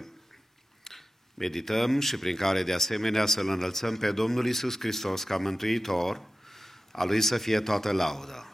medităm și prin care de asemenea să-L înălțăm pe Domnul Isus Hristos ca Mântuitor, a Lui să fie toată lauda.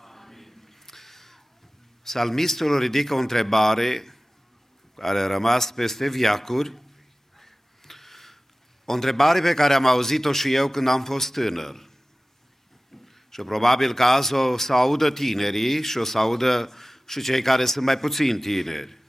Salmistul ridică o întrebare care a rămas peste viacuri, o întrebare pe care am auzit-o și eu când am fost tânăr. Și probabil că azi o să audă tinerii și o să audă și cei care sunt mai puțin tineri.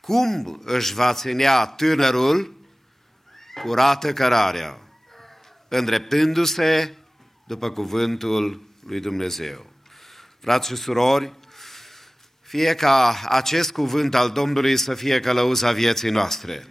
Cum își va ținea tânărul curată cărarea, îndreptându-se după cuvântul lui Dumnezeu? Frați și surori, fie ca acest cuvânt al Domnului să fie călăuza vieții noastre.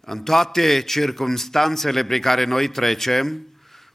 În toate circumstanțele prin care noi trecem,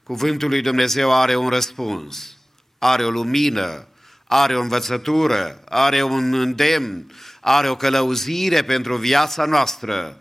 cuvântul lui Dumnezeu are un răspuns, are o lumină, are o învățătură, are un îndemn, are o călăuzire pentru viața noastră.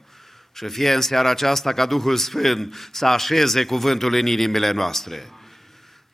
Și fie în seara aceasta ca Duhul Sfânt să așeze cuvântul în inimile noastre.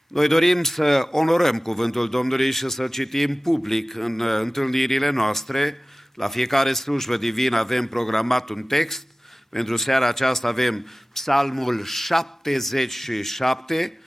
Noi dorim să onorăm cuvântul Domnului și să citim public în uh, întâlnirile noastre. La fiecare slujbă divină avem programat un text. Pentru seara aceasta avem Psalmul 77,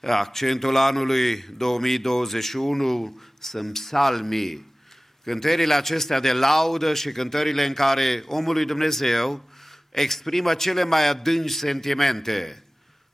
accentul anului 2021 sunt psalmii. Cântările acestea de laudă și cântările în care omul lui Dumnezeu exprimă cele mai adânci sentimente,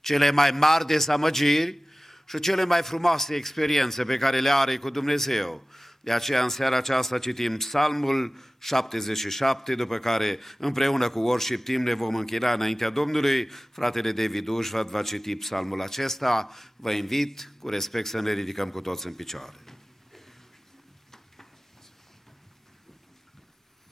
cele mai mari dezamăgiri și cele mai frumoase experiențe pe care le are cu Dumnezeu. De aceea în seara aceasta citim Psalmul 77, după care împreună cu worship team ne vom închina înaintea Domnului. Fratele David Ușvat va citi psalmul acesta. Vă invit cu respect să ne ridicăm cu toți în picioare.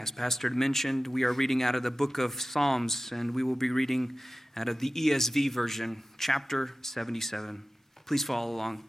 As Pastor mentioned, we are reading out of the book of Psalms, and we will be reading out of the ESV version, chapter 77. Please follow along.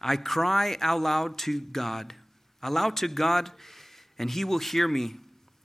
I cry out loud to God, aloud to God, and he will hear me.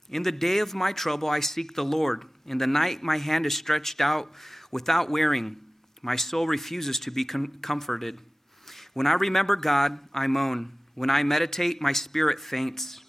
In the day of my trouble, I seek the Lord. In the night, my hand is stretched out without wearing. My soul refuses to be com- comforted. When I remember God, I moan. When I meditate, my spirit faints.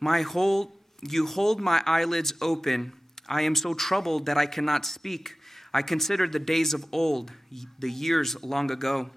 My whole, you hold my eyelids open. I am so troubled that I cannot speak. I considered the days of old, the years long ago.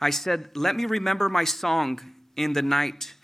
I said, Let me remember my song in the night.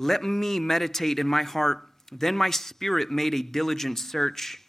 Let me meditate in my heart. Then my spirit made a diligent search.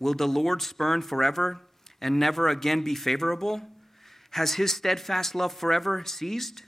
Will the Lord spurn forever and never again be favorable? Has his steadfast love forever ceased?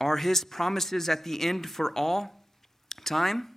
Are his promises at the end for all time?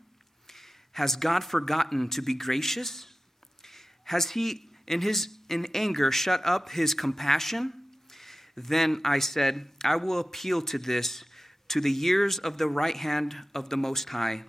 Has God forgotten to be gracious? Has he in his in anger shut up his compassion? Then I said, I will appeal to this to the years of the right hand of the most high.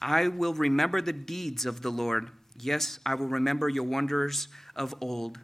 I will remember the deeds of the Lord. Yes, I will remember your wonders of old.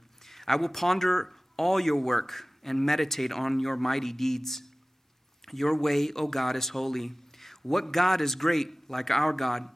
I will ponder all your work and meditate on your mighty deeds. Your way, O God, is holy. What God is great like our God?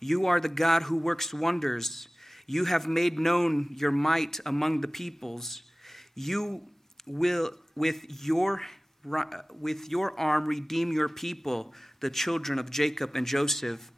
You are the God who works wonders. You have made known your might among the peoples. You will, with your, with your arm, redeem your people, the children of Jacob and Joseph.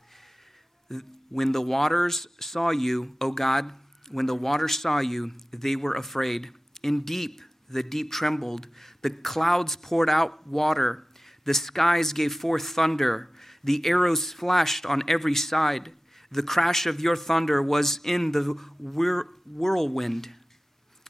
When the waters saw you, O God, when the waters saw you, they were afraid. In deep, the deep trembled. The clouds poured out water. The skies gave forth thunder. The arrows flashed on every side. The crash of your thunder was in the whir- whirlwind.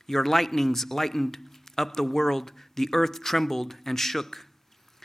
Your lightnings lightened up the world. The earth trembled and shook.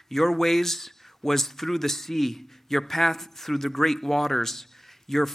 Your ways was through the sea, your path through the great waters. Your,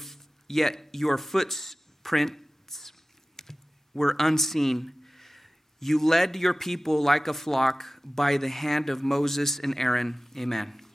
yet your footprints were unseen. You led your people like a flock by the hand of Moses and Aaron. Amen.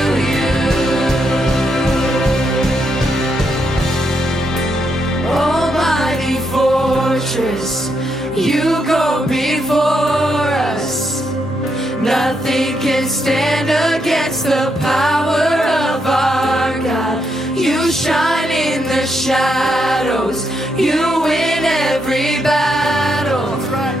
stand against the power of our God. You shine in the shadows, you win every battle. Right.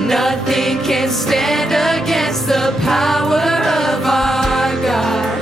Nothing can stand against the power of our God.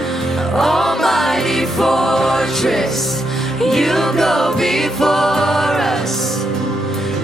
Almighty fortress, you go before us.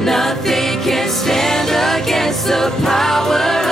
Nothing can stand against the power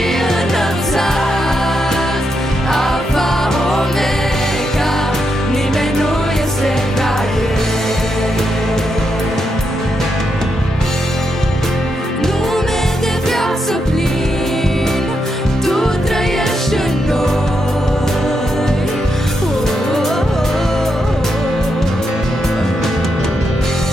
she enough time.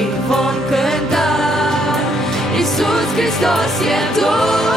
Veșnic vom cânta. Iisus Hristos e Domn,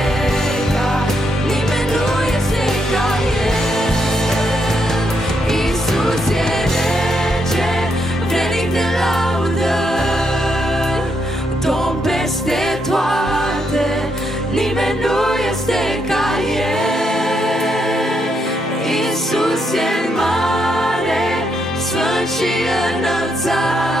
înălțat,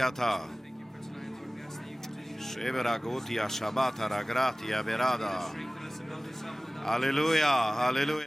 Ata. Severa Gotia Shabatara Gratia Verada. Alleluia, alleluia.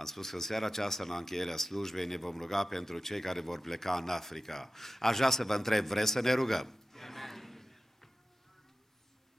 Am spus că în seara aceasta, în încheierea slujbei, ne vom ruga pentru cei care vor pleca în Africa. Aș vrea să vă întreb, vreți să ne rugăm?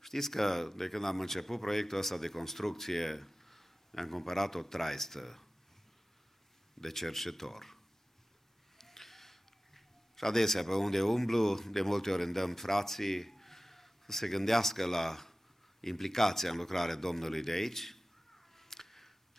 Știți că de când am început proiectul ăsta de construcție, mi-am cumpărat o traistă de cercetor. Și adesea, pe unde umblu, de multe ori îndemn frații să se gândească la implicația în lucrarea Domnului de aici.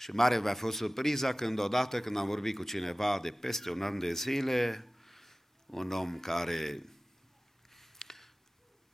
Și mare mi-a fost surpriza când odată când am vorbit cu cineva de peste un an de zile, un om care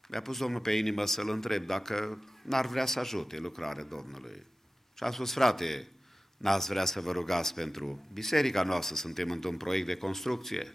mi-a pus Domnul pe inimă să-l întreb dacă n-ar vrea să ajute lucrarea Domnului. Și am spus, frate, n-ați vrea să vă rugați pentru biserica noastră, suntem într-un proiect de construcție.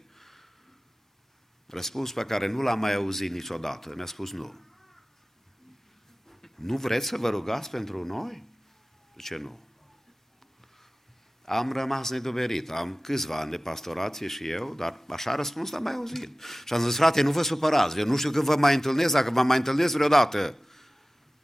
Răspuns pe care nu l-am mai auzit niciodată. Mi-a spus nu. Nu vreți să vă rugați pentru noi? Ce nu? Am rămas nedoberit. Am câțiva ani de pastorație și eu, dar așa a răspuns, dar mai auzit. Și am zis, frate, nu vă supărați, eu nu știu când vă mai întâlnesc, dacă vă mai întâlnesc vreodată.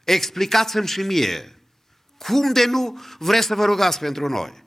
Explicați-mi și mie, cum de nu vreți să vă rugați pentru noi?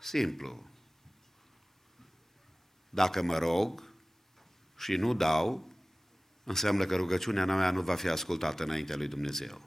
Simplu. Dacă mă rog și nu dau, înseamnă că rugăciunea mea nu va fi ascultată înaintea lui Dumnezeu.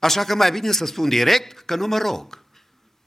Așa că mai bine să spun direct că nu mă rog,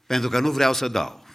pentru că nu vreau să dau.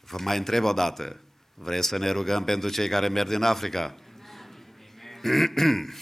Vă mai întreb o dată, vreți să ne rugăm pentru cei care merg din Africa?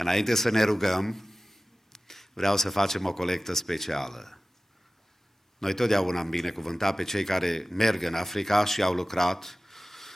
Înainte să ne rugăm, vreau să facem o colectă specială. Noi totdeauna am binecuvântat pe cei care merg în Africa și au lucrat.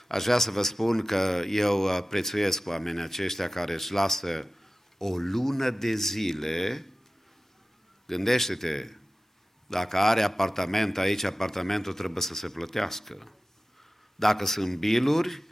Aș vrea să vă spun că eu uh, prețuiesc oamenii aceștia care își lasă o lună de zile. Gândește-te, dacă are apartament aici, apartamentul trebuie să se plătească. Dacă sunt biluri,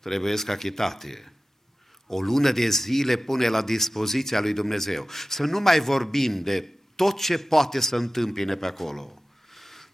trebuie să achitate. O lună de zile pune la dispoziția lui Dumnezeu. Să nu mai vorbim de tot ce poate să întâmpine pe acolo.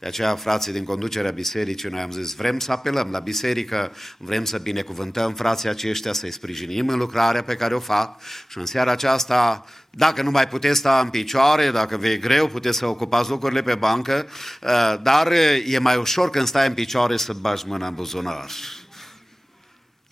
De aceea, frații din conducerea bisericii, noi am zis, vrem să apelăm la biserică, vrem să binecuvântăm frații aceștia, să-i sprijinim în lucrarea pe care o fac și în seara aceasta, dacă nu mai puteți sta în picioare, dacă vă e greu, puteți să ocupați locurile pe bancă, uh, dar e mai ușor când stai în picioare să bagi mâna în buzunar.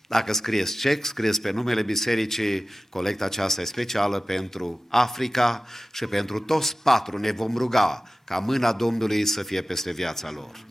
Dacă scrieți cec, scrieți pe numele bisericii, colecta aceasta e specială pentru Africa și pentru toți patru ne vom ruga ca mâna Domnului să fie peste viața lor.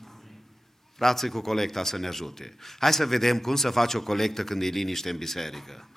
Frații cu colecta să ne ajute. Hai să vedem cum să faci o colectă când e liniște în biserică.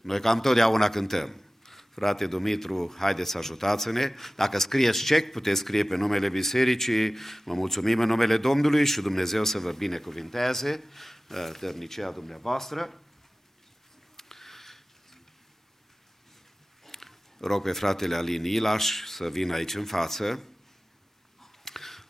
Noi cam totdeauna cântăm. Frate Dumitru, haideți să ajutați-ne. Dacă scrieți cec, puteți scrie pe numele bisericii. Vă mulțumim în numele Domnului și Dumnezeu să vă binecuvinteze dărnicea dumneavoastră. Rog pe fratele Alin Ilaș să vină aici în față.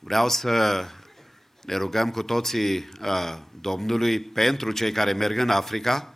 Vreau să ne rugăm cu toții uh, Domnului pentru cei care merg în Africa,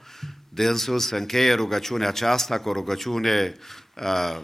dânsul să încheie rugăciunea aceasta cu o rugăciune uh,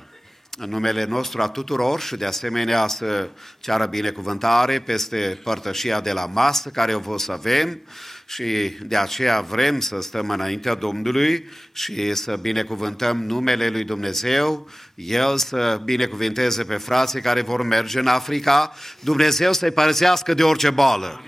în numele nostru a tuturor și de asemenea să ceară binecuvântare peste părtășia de la masă care o vom să avem și de aceea vrem să stăm înaintea Domnului și să binecuvântăm numele lui Dumnezeu, El să binecuvinteze pe frații care vor merge în Africa, Dumnezeu să-i părăsească de orice boală.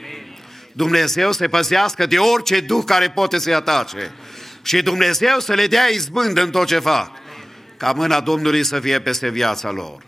Dumnezeu să-i păzească de orice duh care poate să-i atace. Și Dumnezeu să le dea izbândă în tot ce fac. Ca mâna Domnului să fie peste viața lor.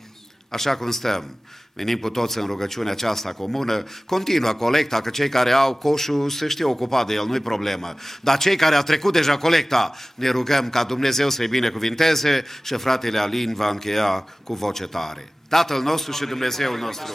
Așa cum stăm. Venim cu toți în rugăciunea aceasta comună, continuă colecta, că cei care au coșul se știe ocupa de el, nu-i problemă. Dar cei care au trecut deja colecta, ne rugăm ca Dumnezeu să-i binecuvinteze și fratele Alin va încheia cu voce tare. Tatăl nostru și Dumnezeul nostru.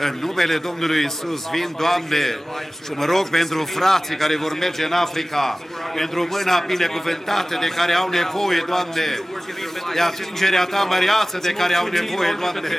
În numele Domnului Isus vin, Doamne, și mă rog pentru frații care vor merge în Africa, pentru mâna binecuvântată de care au nevoie, Doamne, de atingerea Ta măreață de care au nevoie, Doamne.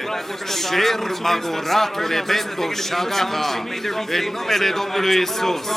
Șer magoratul ebendo șagata, în numele Domnului Isus,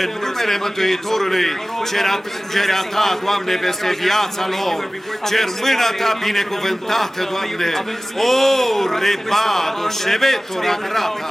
în numele Mântuitorului, cer atingerea Ta, Doamne, peste viața lor, cer mâna Ta binecuvântată, Doamne, o, rebado, șevetura, grata,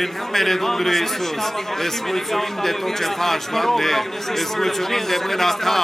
în numele Domnului Isus. Îți mulțumim de tot ce faci, Doamne, îți mulțumim de mâna Ta,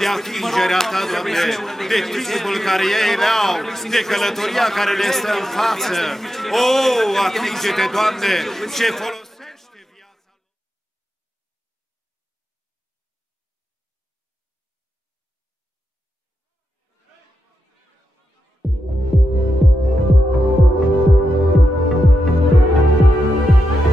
de atingerea Ta, Doamne, de timpul care ei le au, de călătoria care le stă în față. O, atinge-te, Doamne, ce folosește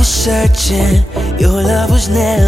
was searching, your love was never.